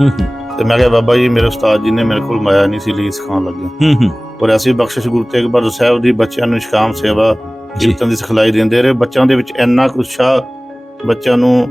ਹੂੰ, ਤੇ ਮੈਂ ਕਿਹਾ ਬਾਬਾ ਜੀ ਮੇਰੇ ਉਸਤਾਦ ਜੀ ਨੇ ਮੇਰੇ ਕੋਲ ਮਾਇਆ ਨਹੀਂ ਸੀ ਲਈ ਸਿਖਾਉਣ ਲੱਗੇ। ਹੂੰ ਹੂੰ, ਔਰ ਐਸੀ ਬਖਸ਼ਿਸ਼ ਗੁਰੂ ਤੇਗ ਬਹਾਦਰ ਸਾਹਿਬ ਦੀ ਬੱਚਿਆਂ ਨੂੰ ਨਿਸ਼ਕਾਮ ਸੇਵਾ ਕੀਰਤਨ ਦੀ ਸਿਖਲਾਈ ਦਿੰਦੇ ਰਹੇ। ਬੱਚਿਆਂ ਦੇ ਵਿੱਚ ਇੰਨਾ ਕੁ ਉਤਸ਼ਾਹ ਬੱਚਿਆਂ ਨੂੰ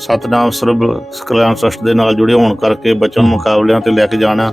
ਸਤਨਾਮ ਸਰਬ ਕਲਿਆਣ ਟਰਸਟ ਦੇ ਨਾਲ ਜੁੜੇ ਹੋਣ ਕਰਕੇ ਬੱਚਿਆਂ ਨੂੰ। ਮੁਕਾਬਲਿਆਂ ਤੇ ਲੈ ਕੇ ਜਾਣਾ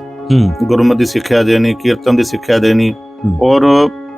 ਗੁਰਮਤਿ ਦੀ ਸਿੱਖਿਆ ਦੇਣੀ ਕੀਰਤਨ ਦੀ ਸਿੱਖਿਆ ਦੇਣੀ। ਔਰ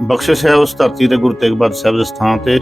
ਬਖਸ਼ਿਸ਼ ਹੈ ਉਸ ਧਰਤੀ ਤੇ ਗੁਰੂ ਤੇਗ ਬਹਾਦਰ ਸਾਹਿਬ ਦੇ ਸਥਾਨ ਤੇ।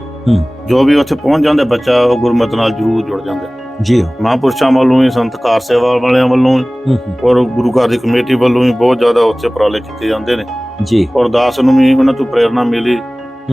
ਜੋ ਵੀ ਉੱਥੇ ਪਹੁੰਚ ਜਾਂਦਾ ਬੱਚਾ ਉਹ ਗੁਰਮਤਿ ਨਾਲ ਜਰੂਰ ਜੁੜ ਜਾਂਦਾ। ਜੀ ਮਹਾਂਪੁਰਸ਼ਾਂ ਵੱਲੋਂ ਹੀ ਸੰਤ ਕਾਰ ਸੇਵਾ ਵਾਲਿਆਂ ਵੱਲੋਂ ਹੀ ਔਰ ਗੁਰੂ ਘਰ ਦੀ ਕਮੇਟੀ ਵੱਲੋਂ ਵੀ ਬਹੁਤ ਜ਼ਿਆਦਾ ਉੱਥੇ ਉਪਰਾਲੇ ਕੀਤੇ ਜਾਂਦੇ ਨੇ। ਜੀ। ਔਰ ਦਾਸ ਨੂੰ ਵੀ ਉਹਨਾਂ ਤੋਂ ਪ੍ਰੇਰਣਾ ਮਿਲੀ।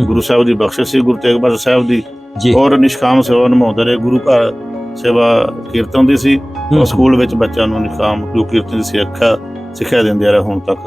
ਗੁਰੂ ਸਾਹਿਬ ਦੀ ਬਖਸ਼ਿਸ਼ ਸੀ ਗੁਰੂ ਤੇਗ ਬਹਾਦਰ ਸਾਹਿਬ ਦੀ। ਜੀ। ਔਰ ਨਿਸ਼ਕਾਮ ਸੇਵਾ ਨਿਭਾਉਂਦੇ ਰਹੇ। ਗੁਰੂ ਘਰ ਸੇਵਾ ਕੀਰਤਨ ਦੀ ਸੀ। ਔਰ ਸਕੂਲ ਵਿੱਚ ਬੱਚਿਆਂ ਨੂੰ ਨਿਸ਼ਕਾਮ ਜੋ ਕੀਰਤਨ ਦੀ ਸਿੱਖਿਆ ਸਿੱਖਿਆ ਦਿੰਦੇ ਰਹੇ ਹੁਣ ਤੱਕ।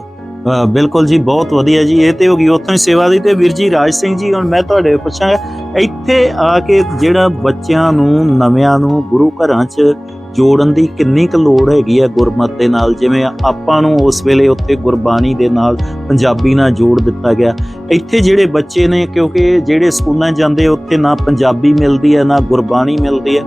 ਬਿਲਕੁਲ ਜੀ, ਬਹੁਤ ਵਧੀਆ ਜੀ। ਇਹ ਤੇ ਹੋ ਗਈ ਉੱਥੋਂ ਹੀ ਸੇਵਾ ਦੀ ਤੇ ਵੀਰ ਜੀ, ਰਾਜ ਸਿੰਘ ਜੀ, ਹੁਣ ਮੈਂ ਤੁਹਾਡੇ ਪੁੱਛਾਂਗਾ, ਇੱਥੇ ਆ ਕੇ ਜਿਹੜਾ ਬੱਚਿਆਂ ਨੂੰ, ਨਵਿਆਂ ਨੂੰ, ਗੁਰੂ ਘਰਾਂ 'ਚ ਜੋੜਨ ਦੀ ਕਿੰਨੀ ਕੁ ਲੋੜ ਹੈਗੀ ਹੈ ਗੁਰਮਤ ਦੇ ਨਾਲ? ਜਿਵੇਂ ਆਪਾਂ ਨੂੰ ਉਸ ਵੇਲੇ ਉੱਥੇ ਗੁਰਬਾਣੀ ਦੇ ਨਾਲ ਪੰਜਾਬੀ ਨਾਲ ਜੋੜ ਦਿੱਤਾ ਗਿਆ। ਇੱਥੇ ਜਿਹੜੇ ਬੱਚੇ ਨੇ, ਕਿਉਂਕਿ ਜਿਹੜੇ ਸਕੂਲਾਂ ਜਾਂਦੇ ਉੱਥੇ ਨਾ ਪੰਜਾਬੀ ਮਿਲਦੀ ਹੈ, ਨਾ ਗੁਰਬਾਣੀ ਮਿਲਦੀ ਹੈ।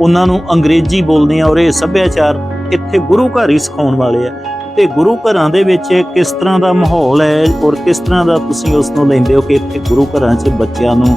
ਉਹਨਾਂ ਨੂੰ ਅੰਗਰੇਜ਼ੀ ਬੋਲਦੇ ਆ ਔਰ ਇਹ ਸੱਭਿਆਚਾਰ ਇੱਥੇ ਗੁਰੂ ਘਰ ਹੀ ਸਿਖਾਉਣ ਵਾਲੇ ਆ। ਤੇ ਗੁਰੂ ਘਰਾਂ ਦੇ ਵਿੱਚ ਕਿਸ ਤਰ੍ਹਾਂ ਦਾ ਮਾਹੌਲ ਹੈ ਔਰ ਕਿਸ ਤਰ੍ਹਾਂ ਦਾ ਤੁਸੀਂ ਉਸ ਨੂੰ ਲੈਂਦੇ ਹੋ ਕਿ ਇੱਥੇ ਗੁਰੂ ਘਰਾਂ 'ਚ ਬੱਚਿਆਂ ਨੂੰ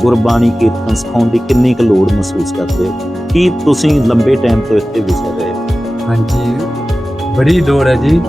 ਗੁਰਬਾਣੀ ਕੀਰਤਨ ਸਿਖਾਉਣ ਦੀ ਕਿੰਨੀ ਕੁ ਲੋੜ ਮਹਿਸੂਸ ਕਰਦੇ ਹੋ? ਕੀ ਤੁਸੀਂ ਲੰਬੇ ਟਾਈਮ ਤੋਂ ਇੱਥੇ ਵਿਚਰ ਰਹੇ ਹੋ? ਹਾਂਜੀ ਬੜੀ ਲੋੜ ਹੈ ਜੀ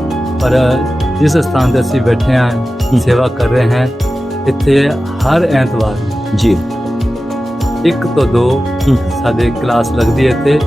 ਪਰ ਜਿਸ ਸਥਾਨ ਤੇ ਅਸੀਂ ਬੈਠੇ ਹਾਂ। ਸੇਵਾ ਕਰ ਰਹੇ ਹਾਂ ਇੱਥੇ ਹਰ ਐਤਵਾਰ ਜੀ। ਇੱਕ ਤੋਂ ਦੋ। ਸਾਡੇ ਕਲਾਸ ਲੱਗਦੀ ਹੈ ਇੱਥੇ।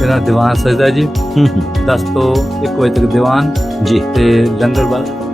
ਮੇਰਾ ਦੀਵਾਨ ਸਜਦਾ ਜੀ। ਹੂੰ ਹੂੰ, 10 ਤੋਂ 1 ਵਜੇ ਤੱਕ ਦੀਵਾਨ। ਜੀ। ਤੇ ਲੰਗਰ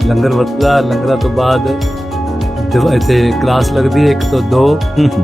ਲੰਗਰ ਵਰਤਦਾ ਲੰਗਰਾਂ ਤੋਂ ਬਾਅਦ ਇੱਥੇ ਕਲਾਸ ਲੱਗਦੀ ਹੈ ਇੱਕ ਤੋਂ ਦੋ।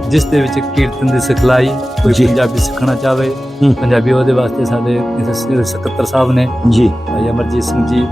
ਜਿਸ ਦੇ ਵਿੱਚ ਕੀਰਤਨ ਦੀ ਸਿਖਲਾਈ ਕੋਈ। ਪੰਜਾਬੀ ਸਿੱਖਣਾ ਚਾਹਵੇ। ਪੰਜਾਬੀ ਉਹਦੇ ਵਾਸਤੇ ਸਾਡੇ ਇਸ ਸਕੱਤਰ ਸਾਹਿਬ ਨੇ। ਜੀ। ਅਮਰਜੀਤ ਸਿੰਘ ਜੀ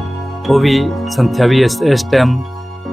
ਉਹ ਵੀ ਸੰਥਿਆ ਵੀ ਇਸ ਇਸ ਟਾਈਮ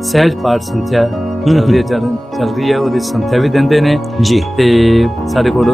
ਸਹਿਜ ਪਾਠ ਸੰਥਿਆ ਹੂੰ, ਚੱਲ ਰਹੀ ਹੈ। ਚੱਲ ਰਹੀ ਹੈ ਉਹਦੀ ਸੰਥਿਆ ਵੀ ਦਿੰਦੇ ਨੇ। ਜੀ। ਤੇ ਸਾਡੇ ਕੋਲ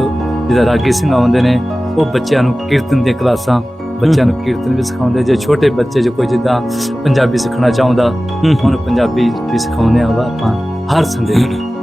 ਜਿਹਦਾ ਰਾਗੀ ਸਿੰਘ ਆਉਂਦੇ ਨੇ ਉਹ ਬੱਚਿਆਂ ਨੂੰ ਕੀਰਤਨ ਦੀਆਂ ਕਲਾਸਾਂ ਬੱਚਿਆਂ ਨੂੰ ਕੀਰਤਨ ਵੀ ਸਿਖਾਉਂਦੇ। ਜੇ ਛੋਟੇ ਬੱਚੇ ਜੋ ਕੋਈ ਜਿੱਦਾਂ ਪੰਜਾਬੀ ਸਿੱਖਣਾ ਚਾਹੁੰਦਾ ਉਹਨੂੰ ਪੰਜਾਬੀ ਵੀ ਸਿਖਾਉਂਦੇ ਆ ਆਪਾਂ ਹਰ ਸੰਡੇ।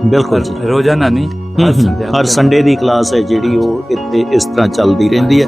ਬਿਲਕੁਲ ਜੀ। ਰੋਜ਼ਾਨਾ ਨਹੀਂ ਹਰ ਸੰਡੇ ਦੀ ਕਲਾਸ ਹੈ ਜਿਹੜੀ ਉਹ ਇੱਥੇ ਇਸ ਤਰ੍ਹਾਂ ਚੱਲਦੀ ਰਹਿੰਦੀ ਹੈ।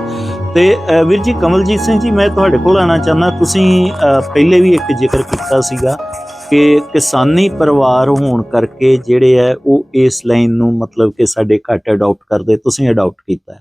ਤੇ ਵੀਰ ਜੀ ਕਮਲਜੀਤ ਸਿੰਘ ਜੀ ਮੈਂ ਤੁਹਾਡੇ ਕੋਲ ਆਣਾ ਚਾਹੁੰਦਾ। ਤੁਸੀਂ ਪਹਿਲੇ ਵੀ ਇੱਕ ਜ਼ਿਕਰ ਕੀਤਾ ਸੀਗਾ ਕਿ ਕਿਸਾਨੀ ਪਰਿਵਾਰ ਹੋਣ ਕਰਕੇ ਜਿਹੜੇ ਹੈ ਉਹ ਇਸ ਲਾਈਨ ਨੂੰ ਮਤਲਬ ਕਿ ਸਾਡੇ ਘੱਟ ਅਡਾਪਟ ਕਰਦੇ, ਤੁਸੀਂ ਅਡਾਪਟ ਕੀਤਾ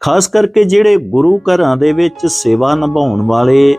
ਖਾਸ ਕਰਕੇ ਜਿਹੜੇ ਗੁਰੂ ਘਰਾਂ ਦੇ ਵਿੱਚ ਸੇਵਾ ਨਿਭਾਉਣ ਵਾਲੇ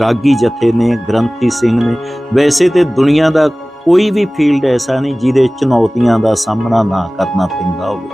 ਰਾਗੀ ਜਥੇ ਨੇ, ਗ੍ਰੰਥੀ ਸਿੰਘ ਨੇ, ਵੈਸੇ ਤੇ ਦੁਨੀਆ ਦਾ ਕੋਈ ਵੀ ਫੀਲਡ ਐਸਾ ਨਹੀਂ ਜਿਹਦੇ ਚੁਣੌਤੀਆਂ ਦਾ ਸਾਹਮਣਾ ਨਾ ਕਰਨਾ ਪੈਂਦਾ ਹੋਵੇ।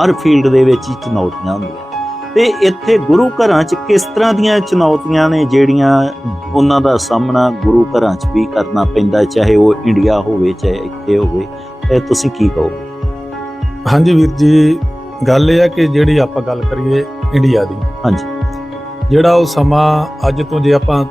ਹਰ ਫੀਲਡ ਦੇ ਵਿੱਚ ਹੀ ਚੁਣੌਤੀਆਂ ਹੁੰਦੀਆਂ ਤੇ ਇੱਥੇ ਗੁਰੂ ਘਰਾਂ 'ਚ ਕਿਸ ਤਰ੍ਹਾਂ ਦੀਆਂ ਚੁਣੌਤੀਆਂ ਨੇ ਜਿਹੜੀਆਂ ਉਹਨਾਂ ਦਾ ਸਾਹਮਣਾ ਗੁਰੂ ਘਰਾਂ 'ਚ ਵੀ ਕਰਨਾ ਪੈਂਦਾ ਚਾਹੇ ਉਹ ਇੰਡੀਆ ਹੋਵੇ ਚਾਹੇ ਇੱਥੇ ਹੋਵੇ ਇਹ ਤੁਸੀਂ ਕੀ ਕਹੋਗੇ? ਹਾਂਜੀ ਵੀਰ ਜੀ ਗੱਲ ਇਹ ਹੈ ਕਿ ਜਿਹੜੀ ਆਪਾਂ ਗੱਲ ਕਰੀਏ ਇੰਡੀਆ ਦੀ ਹਾਂਜੀ। ਜਿਹੜਾ ਉਹ ਸਮਾਂ ਅੱਜ ਤੋਂ ਜੇ ਆਪਾਂ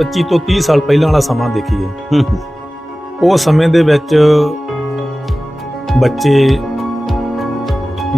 25 ਤੋਂ 30 ਸਾਲ ਪਹਿਲਾਂ ਵਾਲਾ ਸਮਾਂ ਦੇਖੀਏ ਉਹ ਸਮੇਂ ਦੇ ਵਿੱਚ ਬੱਚੇ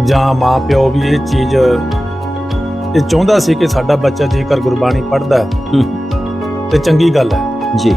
ਜਾਂ ਮਾਪਿਓ ਵੀ ਇਹ ਚੀਜ਼ ਇਹ ਚਾਹੁੰਦਾ ਸੀ ਕਿ ਸਾਡਾ ਬੱਚਾ ਜੇਕਰ ਗੁਰਬਾਣੀ ਪੜ੍ਹਦਾ ਹੈ ਤੇ ਚੰਗੀ ਗੱਲ ਹੈ। ਜੀ।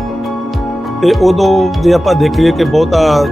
ਤੇ ਉਦੋਂ ਜੇ ਆਪਾਂ ਦੇਖੀਏ ਕਿ ਬਹੁਤਾ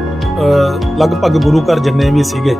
ਲਗਭਗ ਗੁਰੂ ਘਰ ਜਿੰਨੇ ਵੀ ਸੀਗੇ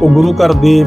ਉਹ ਗੁਰੂ ਘਰ ਦੀ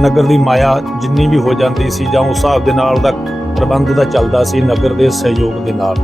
ਨਗਰ ਦੀ ਮਾਇਆ ਜਿੰਨੀ ਵੀ ਹੋ ਜਾਂਦੀ ਸੀ ਜਾਂ ਉਸ ਹਿਸਾਬ ਦੇ ਨਾਲ ਉਹਦਾ ਪ੍ਰਬੰਧ ਦਾ ਚੱਲਦਾ ਸੀ ਨਗਰ ਦੇ ਸਹਿਯੋਗ ਦੇ ਨਾਲ।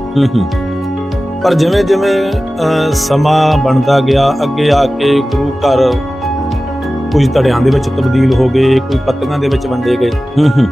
ਪਰ ਜਿਵੇਂ ਜਿਵੇਂ ਸਮਾਂ ਬਣਦਾ ਗਿਆ ਅੱਗੇ ਆ ਕੇ ਗੁਰੂ ਘਰ ਕੁਝ ਧੜਿਆਂ ਦੇ ਵਿੱਚ ਤਬਦੀਲ ਹੋ ਗਏ ਕੋਈ ਪੱਤੀਆਂ ਦੇ ਵਿੱਚ ਵੰਡੇ ਗਏ। ਹੂੰ ਹੂੰ।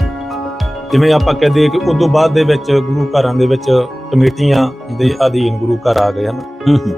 ਜਿਵੇਂ ਆਪਾਂ ਕਹਦੇ ਕਿ ਉਦੋਂ ਬਾਅਦ ਦੇ ਵਿੱਚ ਗੁਰੂ ਘਰਾਂ ਦੇ ਵਿੱਚ ਕਮੇਟੀਆਂ ਦੇ ਅਧੀਨ ਗੁਰੂ ਘਰ ਆ ਗਏ ਹਨ। ਹੂੰ ਹੂੰ।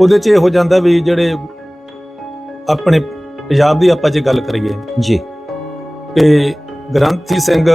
ਉਹਦੇ 'ਚ ਇਹ ਹੋ ਜਾਂਦਾ ਵੀ ਜਿਹੜੇ ਆਪਣੇ ਪੰਜਾਬ ਦੀ ਆਪਾਂ ਜੇ ਗੱਲ ਕਰੀਏ ਜੀ। ਕਿ ਗ੍ਰੰਥੀ ਸਿੰਘ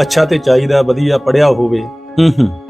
ਅੱਛਾ ਤੇ ਚਾਹੀਦਾ ਵਧੀਆ ਪੜਿਆ ਹੋਵੇ। ਹੂੰ ਹੂੰ।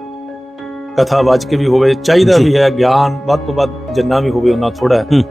ਕਥਾ ਵਾਚਕ ਵੀ ਹੋਵੇ ਚਾਹੀਦਾ। ਵੀ ਹੈ ਗਿਆਨ ਵੱਧ ਤੋਂ ਵੱਧ ਜਿੰਨਾ ਵੀ ਹੋਵੇ ਉਹਨਾਂ ਥੋੜਾ ਹੂੰ।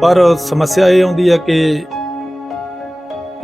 ਪਰ ਸਮੱਸਿਆ ਇਹ ਆਉਂਦੀ ਹੈ ਕਿ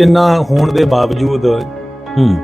ਇੰਨਾ ਹੋਣ ਦੇ ਬਾਵਜੂਦ ਹੂੰ।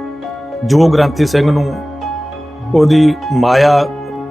ਜੋ ਗ੍ਰੰਥੀ ਸਿੰਘ ਨੂੰ ਉਹਦੀ ਮਾਇਆ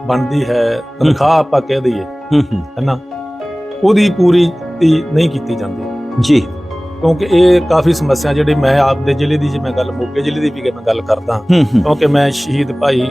ਬਣਦੀ ਹੈ ਤਨਖਾਹ ਆਪਾਂ ਕਹਿ ਦਈਏ ਹੂੰ ਹੂੰ। ਹੈਨਾ? ਉਹਦੀ ਪੂਰੀ ਨਹੀਂ ਕੀਤੀ ਜਾਂਦੀ। ਜੀ। ਕਿਉਂਕਿ ਇਹ ਕਾਫੀ ਸਮੱਸਿਆ ਜਿਹੜੀ ਮੈਂ ਆਪਦੇ ਜ਼ਿਲ੍ਹੇ ਦੀ ਜੇ ਮੈਂ ਗੱਲ ਮੋਗੇ ਜ਼ਿਲ੍ਹੇ ਦੀ ਵੀ ਮੈਂ ਗੱਲ ਕਰਦਾ ਕਿਉਂਕਿ ਮੈਂ ਸ਼ਹੀਦ ਭਾਈ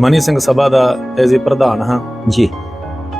ਮਨੀ ਸਿੰਘ ਸਭਾ ਦਾ ਐਜ਼ ਏ ਪ੍ਰਧਾਨ ਹਾਂ। ਜੀ।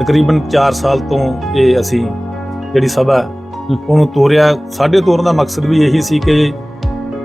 ਤਕਰੀਬਨ 4 ਸਾਲ ਤੋਂ ਇਹ ਅਸੀਂ ਜਿਹੜੀ ਸਭਾ। ਉਹਨੂੰ ਤੋਰਿਆ। ਸਾਡੇ ਤੋਰਨ ਦਾ ਮਕਸਦ ਵੀ ਇਹੀ ਸੀ ਕਿ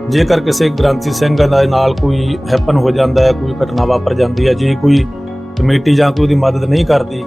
ਜੇਕਰ ਕਿਸੇ ਗ੍ਰੰਥੀ ਸਿੰਘ ਦੇ ਨਾਲ ਕੋਈ ਹੈਪਨ ਹੋ ਜਾਂਦਾ ਹੈ ਕੋਈ ਘਟਨਾ ਵਾਪਰ ਜਾਂਦੀ ਹੈ ਜੇ ਕੋਈ ਕਮੇਟੀ ਜਾਂ ਕੋਈ ਉਹਦੀ ਮਦਦ ਨਹੀਂ ਕਰਦੀ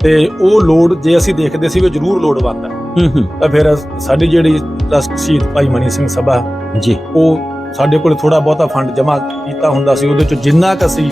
ਤੇ ਉਹ ਲੋੜ ਜੇ ਅਸੀਂ ਦੇਖਦੇ ਸੀ ਉਹ ਜ਼ਰੂਰ ਹੂੰ ਹੂੰ ਤਾਂ ਫਿਰ ਸਾਡੀ ਜਿਹੜੀ ਟਰਸਟ ਸ਼ਹੀਦ ਭਾਈ ਮਨੀ ਸਿੰਘ ਸਭਾ ਜੀ। ਉਹ ਸਾਡੇ ਕੋਲ ਥੋੜਾ ਬਹੁਤਾ ਫੰਡ ਜਮ੍ਹਾਂ ਕੀਤਾ ਹੁੰਦਾ ਸੀ। ਉਹਦੇ ਚ ਜਿੰਨਾ ਕੁ ਅਸੀਂ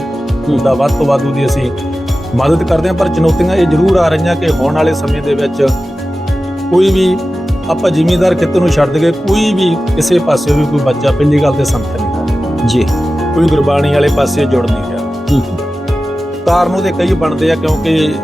ਹੁੰਦਾ ਵੱਧ ਤੋਂ ਵੱਧ ਉਹਦੀ ਅਸੀਂ ਮਦਦ ਕਰਦੇ ਹਾਂ ਪਰ ਚੁਣੌਤੀਆਂ ਇਹ ਜ਼ਰੂਰ ਆ ਰਹੀਆਂ ਕਿ ਹੋਣ ਵਾਲੇ ਸਮੇਂ ਦੇ ਵਿੱਚ ਕੋਈ ਵੀ ਆਪਾਂ ਜ਼ਿਮੀਂਦਾਰ ਖੇਤਰ ਨੂੰ ਛੱਡ ਦਈਏ ਕੋਈ ਵੀ ਕਿਸੇ ਪਾਸੇ ਵੀ ਕੋਈ ਬੱਚਾ ਪਹਿਲੀ ਗੱਲ ਤੇ ਸੰਤ ਨਹੀਂ ਹੈ। ਜੀ। ਕੋਈ ਗੁਰਬਾਣੀ ਵਾਲੇ ਪਾਸੇ ਜੁੜ ਨਹੀਂ ਹੂੰ। ਹੂੰ ਕਾਰਨ ਉਹਦੇ ਕਈ ਬਣਦੇ ਆ ਕਿਉਂਕਿ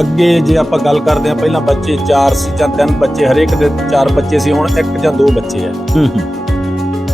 ਅੱਗੇ ਜੇ ਆਪਾਂ ਗੱਲ ਕਰਦੇ ਆ ਪਹਿਲਾਂ ਬੱਚੇ 4 ਸੀ ਜਾਂ 3 ਬੱਚੇ ਹਰੇਕ ਦੇ 4 ਬੱਚੇ ਸੀ ਹੁਣ ਇੱਕ ਜਾਂ ਦੋ ਬੱਚੇ ਆ।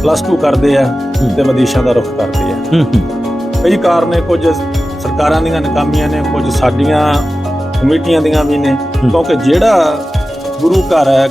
ਪਲੱਸ 2 ਕਰਦੇ ਆ ਤੇ ਵਿਦੇਸ਼ਾਂ ਦਾ ਰੁਖ ਕਰਦੇ ਆ। ਕਈ ਕਾਰਨ ਨੇ ਕੁਝ ਸਰਕਾਰਾਂ ਦੀਆਂ ਨਾਕਾਮੀਆਂ ਨੇ ਕੁਝ ਸਾਡੀਆਂ ਕਮੇਟੀਆਂ ਦੀਆਂ ਵੀ ਨੇ। ਕਿਉਂਕਿ ਜਿਹੜਾ ਗੁਰੂ ਘਰ ਹੈ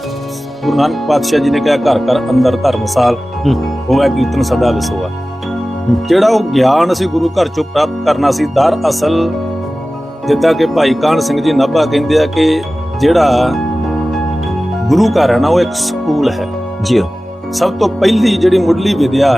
ਗੁਰੂ ਨਾਨਕ ਪਾਤਸ਼ਾਹ ਜੀ ਨੇ ਕਿਹਾ ਘਰ ਘਰ ਅੰਦਰ ਧਰਮਸਾਲ ਹੂੰ। ਹੋਇਆ ਕੀਰਤਨ ਸਦਾ ਵਿਸੋਆ ਜਿਹੜਾ ਉਹ ਗਿਆਨ ਅਸੀਂ ਗੁਰੂ ਘਰ ਚੋਂ ਪ੍ਰਾਪਤ ਕਰਨਾ ਸੀ ਦਰ ਅਸਲ ਜਿੱਦਾਂ ਕਿ ਭਾਈ ਕਾਹਨ ਸਿੰਘ ਜੀ ਨਾਭਾ ਕਹਿੰਦੇ ਆ ਕਿ ਜਿਹੜਾ ਗੁਰੂ ਘਰ ਹੈ ਨਾ ਉਹ ਇੱਕ ਸਕੂਲ ਹੈ। ਜੀ ਸਭ ਤੋਂ ਪਹਿਲੀ ਜਿਹੜੀ ਮੁੱਢਲੀ ਵਿਦਿਆ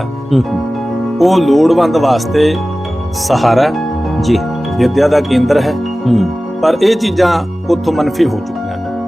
ਉਹ ਲੋੜਵੰਦ ਵਾਸਤੇ ਸਹਾਰਾ ਜੀ। ਵਿਦਿਆ ਦਾ ਕੇਂਦਰ ਹੈ। ਪਰ ਇਹ ਚੀਜ਼ਾਂ ਉੱਥੋਂ ਮਨਫੀ ਹੋ ਚੁੱਕੀਆਂ। ਨੇ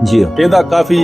ਜੀ ਇਹਦਾ ਕਾਫੀ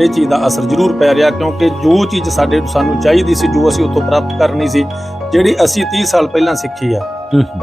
ਇਹ ਚੀਜ਼ ਦਾ ਅਸਰ ਜ਼ਰੂਰ ਪੈ ਰਿਹਾ ਕਿਉਂਕਿ ਜੋ ਚੀਜ਼ ਸਾਡੇ ਸਾਨੂੰ ਚਾਹੀਦੀ ਸੀ ਜੋ ਅਸੀਂ ਉੱਥੋਂ ਪ੍ਰਾਪਤ ਕਰਨੀ ਸੀ ਜਿਹੜੀ ਅਸੀਂ 30 ਸਾਲ ਪਹਿਲਾਂ ਸਿੱਖੀ ਆ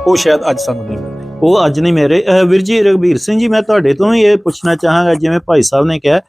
ਉਹ ਸ਼ਾਇਦ ਅੱਜ ਸਾਨੂੰ ਨਹੀਂ ਮਿਲ। ਰਹੀ ਉਹ ਅੱਜ ਨਹੀਂ ਮੇਰੇ ਵੀਰ ਜੀ ਰਘਬੀਰ ਸਿੰਘ ਜੀ ਮੈਂ ਤੁਹਾਡੇ ਤੋਂ ਹੀ ਇਹ ਪੁੱਛਣਾ ਚਾਹਾਂਗਾ ਜਿਵੇਂ ਭਾਈ ਸਾਹਿਬ ਨੇ ਕਿਹਾ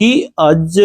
ਕਿ ਅੱਜ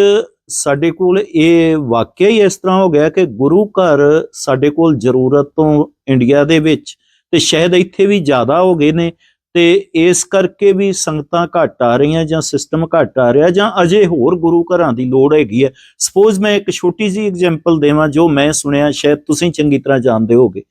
ਸਾਡੇ ਕੋਲ ਇਹ ਵਾਕਿਆ ਹੀ ਇਸ ਤਰ੍ਹਾਂ ਹੋ ਗਿਆ ਕਿ ਗੁਰੂ ਘਰ ਸਾਡੇ ਕੋਲ ਜ਼ਰੂਰਤ ਤੋਂ ਇੰਡੀਆ ਦੇ ਵਿੱਚ ਤੇ ਸ਼ਾਇਦ ਇੱਥੇ ਵੀ ਜ਼ਿਆਦਾ ਹੋ ਗਏ ਨੇ। ਤੇ ਇਸ ਕਰਕੇ ਵੀ ਸੰਗਤਾਂ ਘੱਟ ਆ ਰਹੀਆਂ ਜਾਂ ਸਿਸਟਮ ਘੱਟ ਆ ਰਿਹਾ ਜਾਂ ਅਜੇ ਹੋਰ ਗੁਰੂ ਘਰਾਂ ਦੀ ਲੋੜ ਹੈਗੀ ਹੈ। ਸਪੋਜ਼ ਮੈਂ ਇੱਕ ਛੋਟੀ ਜੀ ਐਗਜ਼ਾਮਪਲ ਦੇਵਾਂ ਜੋ ਮੈਂ ਸੁਣਿਆ ਸ਼ਾਇਦ ਤੁਸੀਂ ਚੰਗੀ ਤਰ੍ਹਾਂ ਜਾਣਦੇ ਹੋਗੇ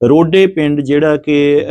ਰੋਡੇ ਪਿੰਡ ਜਿਹੜਾ ਕਿ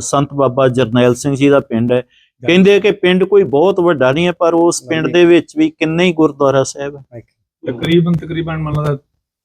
ਸੰਤ ਬਾਬਾ ਜਰਨੈਲ ਸਿੰਘ ਜੀ ਦਾ ਪਿੰਡ ਹੈ। ਕਹਿੰਦੇ ਕਿ ਪਿੰਡ ਕੋਈ ਬਹੁਤ ਵੱਡਾ ਨਹੀਂ ਹੈ ਪਰ ਉਸ ਪਿੰਡ ਦੇ ਵਿੱਚ ਵੀ ਕਿੰਨੇ ਹੀ ਗੁਰਦੁਆਰਾ ਸਾਹਿਬ ਹੈ। ਤਕਰੀਬਨ ਤਕਰੀਬਨ ਮੰਨ ਲਓ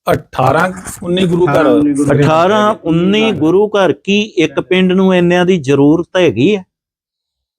18 19 ਗੁਰੂ ਘਰ 18 19 ਗੁਰੂ ਘਰ। ਕੀ ਇੱਕ ਪਿੰਡ ਨੂੰ ਇੰਨਿਆਂ ਦੀ ਜ਼ਰੂਰਤ ਹੈਗੀ ਹੈ?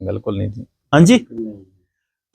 ਬਿਲਕੁਲ ਨਹੀਂ ਜੀ। ਹਾਂਜੀ?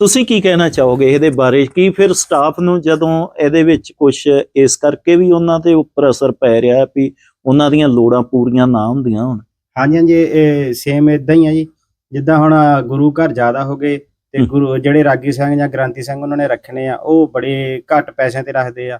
ਤੁਸੀਂ ਕੀ ਕਹਿਣਾ ਚਾਹੋਗੇ ਇਹਦੇ ਬਾਰੇ? ਕੀ ਫਿਰ ਸਟਾਫ ਨੂੰ ਜਦੋਂ ਇਹਦੇ ਵਿੱਚ ਕੁਝ ਇਸ ਕਰਕੇ ਵੀ ਉਹਨਾਂ ਦੇ ਉੱਪਰ ਅਸਰ ਪੈ ਰਿਹਾ ਵੀ ਉਹਨਾਂ ਦੀਆਂ ਲੋੜਾਂ ਪੂਰੀਆਂ ਨਾ ਹੁੰਦੀਆਂ ਹੁਣ? ਹਾਂਜੀ ਹਾਂਜੀ ਇਹ ਸੇਮ ਇਦਾਂ ਹੀ ਆ ਜੀ। ਜਿੱਦਾਂ ਹੁਣ ਗੁਰੂ ਘਰ ਜ਼ਿਆਦਾ ਹੋ ਗਏ ਤੇ। ਗੁਰੂ ਜਿਹੜੇ ਰਾਗੀ ਸਿੰਘ ਜਾਂ ਗ੍ਰਾਂਤੀ ਸਿੰਘ ਉਹਨਾਂ ਨੇ ਰੱਖਣੇ ਆ ਉਹ ਬੜੇ ਘੱਟ ਪੈਸਿਆਂ ਤੇ ਰੱਖਦੇ ਆ।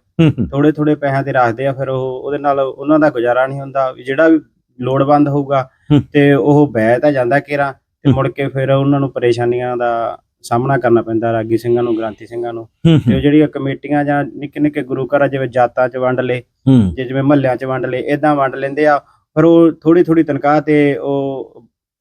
ਥੋੜੇ ਥੋੜੇ ਪੈਸਿਆਂ ਤੇ ਰੱਖਦੇ ਆ ਫਿਰ ਉਹ ਉਹਦੇ ਨਾਲ ਉਹਨਾਂ ਦਾ ਗੁਜ਼ਾਰਾ ਨਹੀਂ ਹੁੰਦਾ। ਜਿਹੜਾ ਵੀ ਲੋੜਵੰਦ ਹੋਊਗਾ। ਤੇ ਉਹ ਬਹਿ ਤਾਂ ਜਾਂਦਾ ਕੇਰਾ ਤੇ। ਮੁੜ ਕੇ ਫਿਰ ਉਹਨਾਂ ਨੂੰ ਪਰੇਸ਼ਾਨੀਆਂ ਦਾ ਸਾਹਮਣਾ ਕਰਨਾ ਪੈਂਦਾ ਰਾਗੀ ਸਿੰਘਾਂ ਨੂੰ ਗ੍ਰਾਂਤੀ ਸਿੰਘਾਂ ਨੂੰ। ਤੇ ਉਹ ਜਿਹੜੀਆਂ ਕਮੇਟੀਆਂ ਜਾਂ ਨਿੱਕੇ ਨਿੱਕੇ ਗੁਰੂ ਘਰਾਂ ਜਿਵੇਂ ਜਾਤਾਂ 'ਚ ਵੰਡ ਹੂੰ। ਜੇ ਜਿਵੇਂ ਮਹੱਲਿਆਂ 'ਚ ਵੰਡ ਲਏ ਇਦਾਂ ਵੰਡ ਲੈਂਦੇ ਆ। ਪਰ ਉਹ ਥੋੜੀ ਥੋੜੀ ਤਨਖਾਹ ਤੇ ਉਹ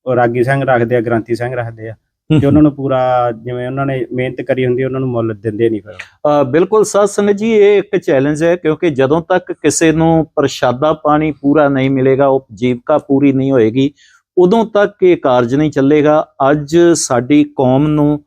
ਉਹ ਰਾਗੀ ਸਿੰਘ ਰੱਖਦੇ ਆ ਗ੍ਰਾਂਤੀ ਸਿੰਘ ਰੱਖਦੇ ਆ। ਤੇ ਉਹਨਾਂ ਨੂੰ ਪੂਰਾ ਜਿਵੇਂ ਉਹਨਾਂ ਨੇ ਮਿਹਨਤ ਕਰੀ ਹੁੰਦੀ, ਉਹਨਾਂ ਨੂੰ ਮੁੱਲ ਦਿੰਦੇ ਨਹੀਂ ਫਿਰ। ਬਿਲਕੁਲ ਸਾਧ ਸੰਗਤ ਜੀ, ਇਹ ਇੱਕ ਚੈਲੰਜ ਹੈ ਕਿਉਂਕਿ ਜਦੋਂ ਤੱਕ ਕਿਸੇ ਨੂੰ ਪ੍ਰਸ਼ਾਦਾ ਪਾਣੀ ਪੂਰਾ ਨਹੀਂ ਮਿਲੇਗਾ, ਉਹ ਜੀਵਕਾ ਪੂਰੀ ਨਹੀਂ ਹੋਏਗੀ, ਉਦੋਂ ਤੱਕ ਇਹ ਕਾਰਜ ਨਹੀਂ ਚੱਲੇਗਾ। ਅੱਜ ਸਾਡੀ ਕੌਮ ਨੂੰ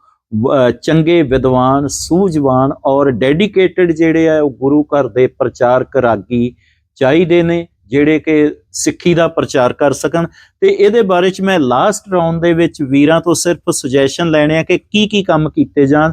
ਚੰਗੇ ਵਿਦਵਾਨ, ਸੂਝਵਾਨ ਔਰ ਡੈਡੀਕੇਟਿਡ ਜਿਹੜੇ ਆ, ਉਹ ਗੁਰੂ ਘਰ ਦੇ ਪ੍ਰਚਾਰਕ ਰਾਗੀ ਚਾਹੀਦੇ ਨੇ। ਜਿਹੜੇ ਕਿ ਸਿੱਖੀ ਦਾ ਪ੍ਰਚਾਰ ਕਰ ਸਕਣ। ਤੇ ਇਹਦੇ ਬਾਰੇ ਚ ਮੈਂ ਲਾਸਟ ਰਾਉਂਡ ਦੇ ਵਿੱਚ ਵੀਰਾਂ ਤੋਂ ਸਿਰਫ ਸੁਜੈਸ਼ਨ ਲੈਣੇ ਆ ਕਿ ਕੀ ਕੀ ਕੰਮ ਕੀਤੇ ਜਾਣ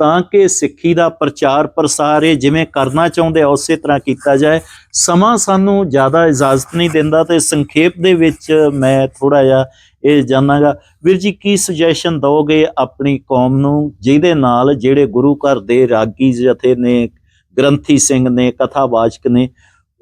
ਤਾਂ ਕਿ ਸਿੱਖੀ ਦਾ ਪ੍ਰਚਾਰ ਪ੍ਰਸਾਰ ਇਹ ਜਿਵੇਂ ਕਰਨਾ ਚਾਹੁੰਦੇ ਆ ਉਸੇ ਤਰ੍ਹਾਂ ਕੀਤਾ ਜਾਏ। ਸਮਾਂ ਸਾਨੂੰ ਜ਼ਿਆਦਾ ਇਜਾਜ਼ਤ ਨਹੀਂ ਦਿੰਦਾ ਤੇ ਸੰਖੇਪ ਦੇ ਵਿੱਚ ਮੈਂ ਥੋੜਾ ਜਿਹਾ ਇਹ ਜਾਣਾਂਗਾ। ਵੀਰ ਜੀ, ਕੀ ਸੁਜੈਸ਼ਨ ਦਿਓਗੇ ਆਪਣੀ ਕੌਮ ਨੂੰ ਜਿਹਦੇ ਨਾਲ ਜਿਹੜੇ ਗੁਰੂ ਘਰ ਦੇ ਰਾਗੀ ਜਥੇ ਨੇ, ਗ੍ਰੰਥੀ ਸਿੰਘ ਨੇ, ਕਥਾਵਾਚਕ ਨੇ,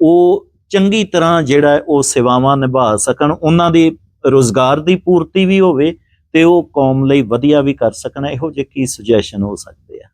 ਉਹ ਚੰਗੀ ਤਰ੍ਹਾਂ ਜਿਹੜਾ ਉਹ ਸੇਵਾਵਾਂ ਨਿਭਾ ਸਕਣ ਉਹਨਾਂ ਦੀ ਰੋਜ਼ਗਾਰ ਦੀ ਪੂਰਤੀ ਵੀ ਹੋਵੇ ਤੇ ਉਹ ਕੌਮ ਲਈ ਵਧੀਆ ਵੀ ਕਰ ਸਕਣ ਇਹੋ ਜਿਹੇ ਕੀ ਸੁਜੈਸ਼ਨ ਹੋ ਸਕਦੇ ਆ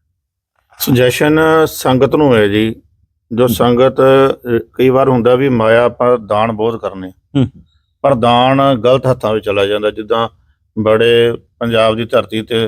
ਸੁਜੈਸ਼ਨ ਸੰਗਤ ਨੂੰ ਹੈ ਜੀ ਜੋ ਸੰਗਤ ਕਈ ਵਾਰ ਹੁੰਦਾ ਵੀ ਮਾਇਆ ਆਪਾਂ ਦਾਨ ਬਹੁਤ ਕਰਨੇ। ਪਰ ਦਾਨ ਗਲਤ ਹੱਥਾਂ ਵਿੱਚ ਚਲਾ ਜਾਂਦਾ ਜਿੱਦਾਂ ਬੜੇ ਪੰਜਾਬ ਦੀ ਧਰਤੀ ਤੇ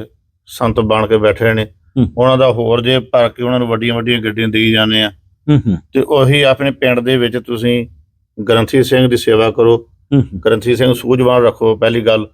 ਸੰਤ ਬਣ ਕੇ ਬੈਠੇ ਨੇ। ਉਹਨਾਂ ਦਾ ਹੋਰ ਜੇ ਭਰ ਕੇ ਉਹਨਾਂ ਨੂੰ ਵੱਡੀਆਂ ਵੱਡੀਆਂ ਗੱਡੀਆਂ ਦੇਈ ਜਾਂਦੇ ਆ ਹੂੰ ਹੂੰ। ਤੇ ਉਹੀ ਆਪਣੇ ਪਿੰਡ ਦੇ ਵਿੱਚ ਤੁਸੀਂ ਗ੍ਰੰਥੀ ਸਿੰਘ ਦੀ ਸੇਵਾ ਕਰੋ। ਗ੍ਰੰਥੀ ਸਿੰਘ ਸੂਝਵਾਨ ਰੱਖੋ ਪਹਿਲੀ ਗੱਲ।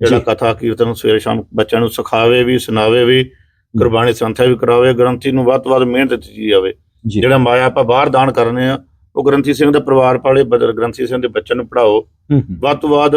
ਜਿਹੜਾ। ਕਥਾ ਕੀਰਤਨ ਸਵੇਰੇ ਸ਼ਾਮ ਬੱਚਿਆਂ ਨੂੰ ਸਿਖਾਵੇ ਵੀ ਸੁਣਾਵੇ ਵੀ ਗੁਰਬਾਣੀ ਸੰਥਿਆ ਵੀ ਕਰਾਵੇ ਗ੍ਰੰਥੀ ਨੂੰ ਵੱਧ ਵੱਧ ਮਿਹਨਤ ਦਿੱਤੀ ਜਾਵੇ। ਜਿਹੜਾ ਮਾਇਆ ਆਪਾਂ ਬਾਹਰ ਦਾਨ ਕਰਨੇ ਆ ਉਹ ਗ੍ਰੰਥੀ ਸਿੰਘ ਦਾ ਪਰਿਵਾਰ ਪਾਲੇ ਬਦਰ ਗ੍ਰੰਥੀ ਸਿੰਘ ਦੇ ਬੱਚਿਆਂ ਨੂੰ ਪੜਾਓ ਵੱਧ ਤੋਂ ਵੱਧ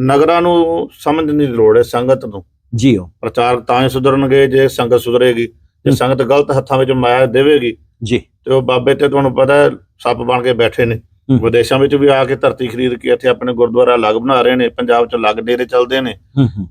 ਨਗਰਾਂ ਨੂੰ ਸਮਝਣ ਦੀ ਲੋੜ ਹੈ ਸੰਗਤ ਨੂੰ। ਜੀਓ ਪ੍ਰਚਾਰ ਤਾਂ ਹੀ ਸੁਧਰਨਗੇ ਜੇ ਸੰਗਤ ਸੁਧਰੇਗੀ। ਜੇ। ਸੰਗਤ ਗਲਤ ਹੱਥਾਂ ਵਿੱਚ ਮਾਇਆ ਦੇਵੇਗੀ ਜੀ। ਤੇ ਉਹ ਬਾਬੇ ਤੇ ਤੁਹਾਨੂੰ ਪਤਾ ਹੈ ਸੱਪ ਬਣ ਕੇ ਬੈਠੇ ਨੇ। ਵਿਦੇਸ਼ਾਂ ਵਿੱਚ ਵੀ ਆ ਕੇ ਧਰਤੀ ਖਰੀਦ ਕੇ ਇੱਥੇ ਆਪਣੇ ਗੁਰਦੁਆਰਾ ਅਲੱਗ ਬਣਾ ਰਹੇ ਨੇ ਪੰਜਾਬ 'ਚ ਅਲੱਗ ਡੇਰੇ ਚੱਲਦੇ ਨੇ।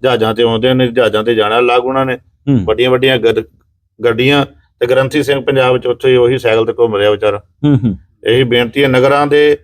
ਜਹਾਜ਼ਾਂ ਤੇ ਆਉਂਦੇ ਨੇ ਜਹਾਜ਼ਾਂ ਤੇ ਜਾਣਾ ਅਲੱਗ ਉਹਨਾਂ ਨੇ। ਵੱਡੀਆਂ ਵੱਡੀਆਂ ਗੱਡ- ਗੱਡੀਆਂ ਤੇ ਗ੍ਰੰਥੀ ਸਿੰਘ ਪੰਜਾਬ ਵਿੱਚ ਉੱਥੇ ਉਹੀ ਸਾਈਕਲ ਤੇ ਘੁੰਮ ਰਿਹਾ ਵਿਚਾਰਾ। ਇਹੀ ਬੇਨਤੀ ਹੈ ਨਗਰਾਂ ਦੇ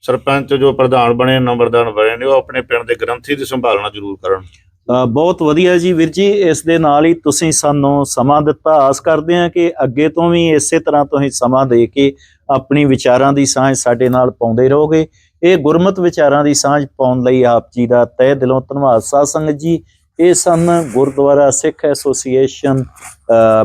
ਸਰਪੰਚ ਜੋ ਪ੍ਰਧਾਨ ਬਣੇ ਨੰਬਰਦਾਰ ਬਣੇ ਨੇ ਉਹ ਆਪਣੇ ਪਿੰਡ ਦੇ ਗ੍ਰੰਥੀ ਦੀ ਸੰਭਾਲਣਾ ਜ਼ਰੂਰ ਕਰਨ। ਬਹੁਤ ਵਧੀਆ ਜੀ ਵੀਰ ਜੀ, ਇਸ ਦੇ ਨਾਲ ਹੀ ਤੁਸੀਂ ਸਾਨੂੰ ਸਮਾਂ ਦਿੱਤਾ। ਆਸ ਕਰਦੇ ਹਾਂ ਕਿ ਅੱਗੇ ਤੋਂ ਵੀ ਇਸੇ ਤਰ੍ਹਾਂ ਤੁਸੀਂ ਸਮਾਂ ਦੇ ਕੇ ਆਪਣੀ ਵਿਚਾਰਾਂ ਦੀ ਸਾਂਝ ਸਾਡੇ ਨਾਲ ਪਾਉਂਦੇ ਰਹੋਗੇ। ਇਹ ਗੁਰਮਤ ਵਿਚਾਰਾਂ ਦੀ ਸਾਂਝ ਪਾਉਣ ਲਈ ਆਪ ਜੀ ਦਾ ਤਹਿ ਦਿਲੋਂ ਧੰਨਵਾਦ। ਸਾਧ ਸੰਗਤ ਜੀ ਇਹ ਸਨ gurdwara Sikh association uh,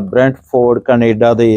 Brantford Canada ਦੇ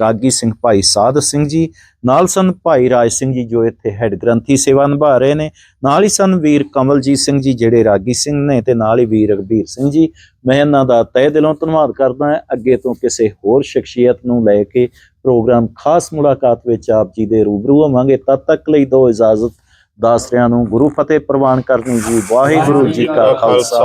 ਰਾਗੀ ਸਿੰਘ ਭਾਈ ਸਾਧ ਸਿੰਘ ਜੀ। ਨਾਲ ਸਨ ਭਾਈ ਰਾਜ ਸਿੰਘ ਜੀ ਜੋ ਇੱਥੇ ਹੈੱਡ ਗ੍ਰੰਥੀ ਸੇਵਾ ਨਿਭਾ ਰਹੇ ਨੇ। ਨਾਲ ਹੀ ਸਨ ਵੀਰ ਕਮਲਜੀਤ ਸਿੰਘ ਜੀ ਜਿਹੜੇ ਰਾਗੀ ਸਿੰਘ ਨੇ ਤੇ ਨਾਲ ਹੀ ਵੀਰ ਰਗਬੀਰ ਸਿੰਘ ਜੀ। ਮੈਂ ਇਹਨਾਂ ਦਾ ਤਹਿ ਦਿਲੋਂ ਧੰਨਵਾਦ ਕਰਦਾ ਹਾਂ। ਅੱਗੇ ਤੋਂ ਕਿਸੇ ਹੋਰ ਸ਼ਖਸੀਅਤ ਨੂੰ ਲੈ ਕੇ ਪ੍ਰੋਗਰਾਮ ਖਾਸ ਮੁਲਾਕਾਤ ਵਿੱਚ ਆਪ ਜੀ ਦੇ ਰੂਬਰੂ ਹੋਵਾਂਗੇ। ਤਦ ਤੱਕ ਲਈ ਦੋ ਇਜਾਜ਼ਤ। ਦਾਸਰਿਆਂ ਨੂੰ ਗੁਰੂ ਫਤਿਹ ਪ੍ਰਵਾਨ ਕਰਨੀ ਜੀ ਵਾਹਿਗੁਰੂ ਜੀ ਕਾ ਖਾਲਸਾ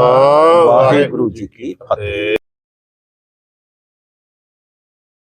ਵਾਹਿਗੁਰੂ ਜੀ ਕੀ ਫਤਿਹ।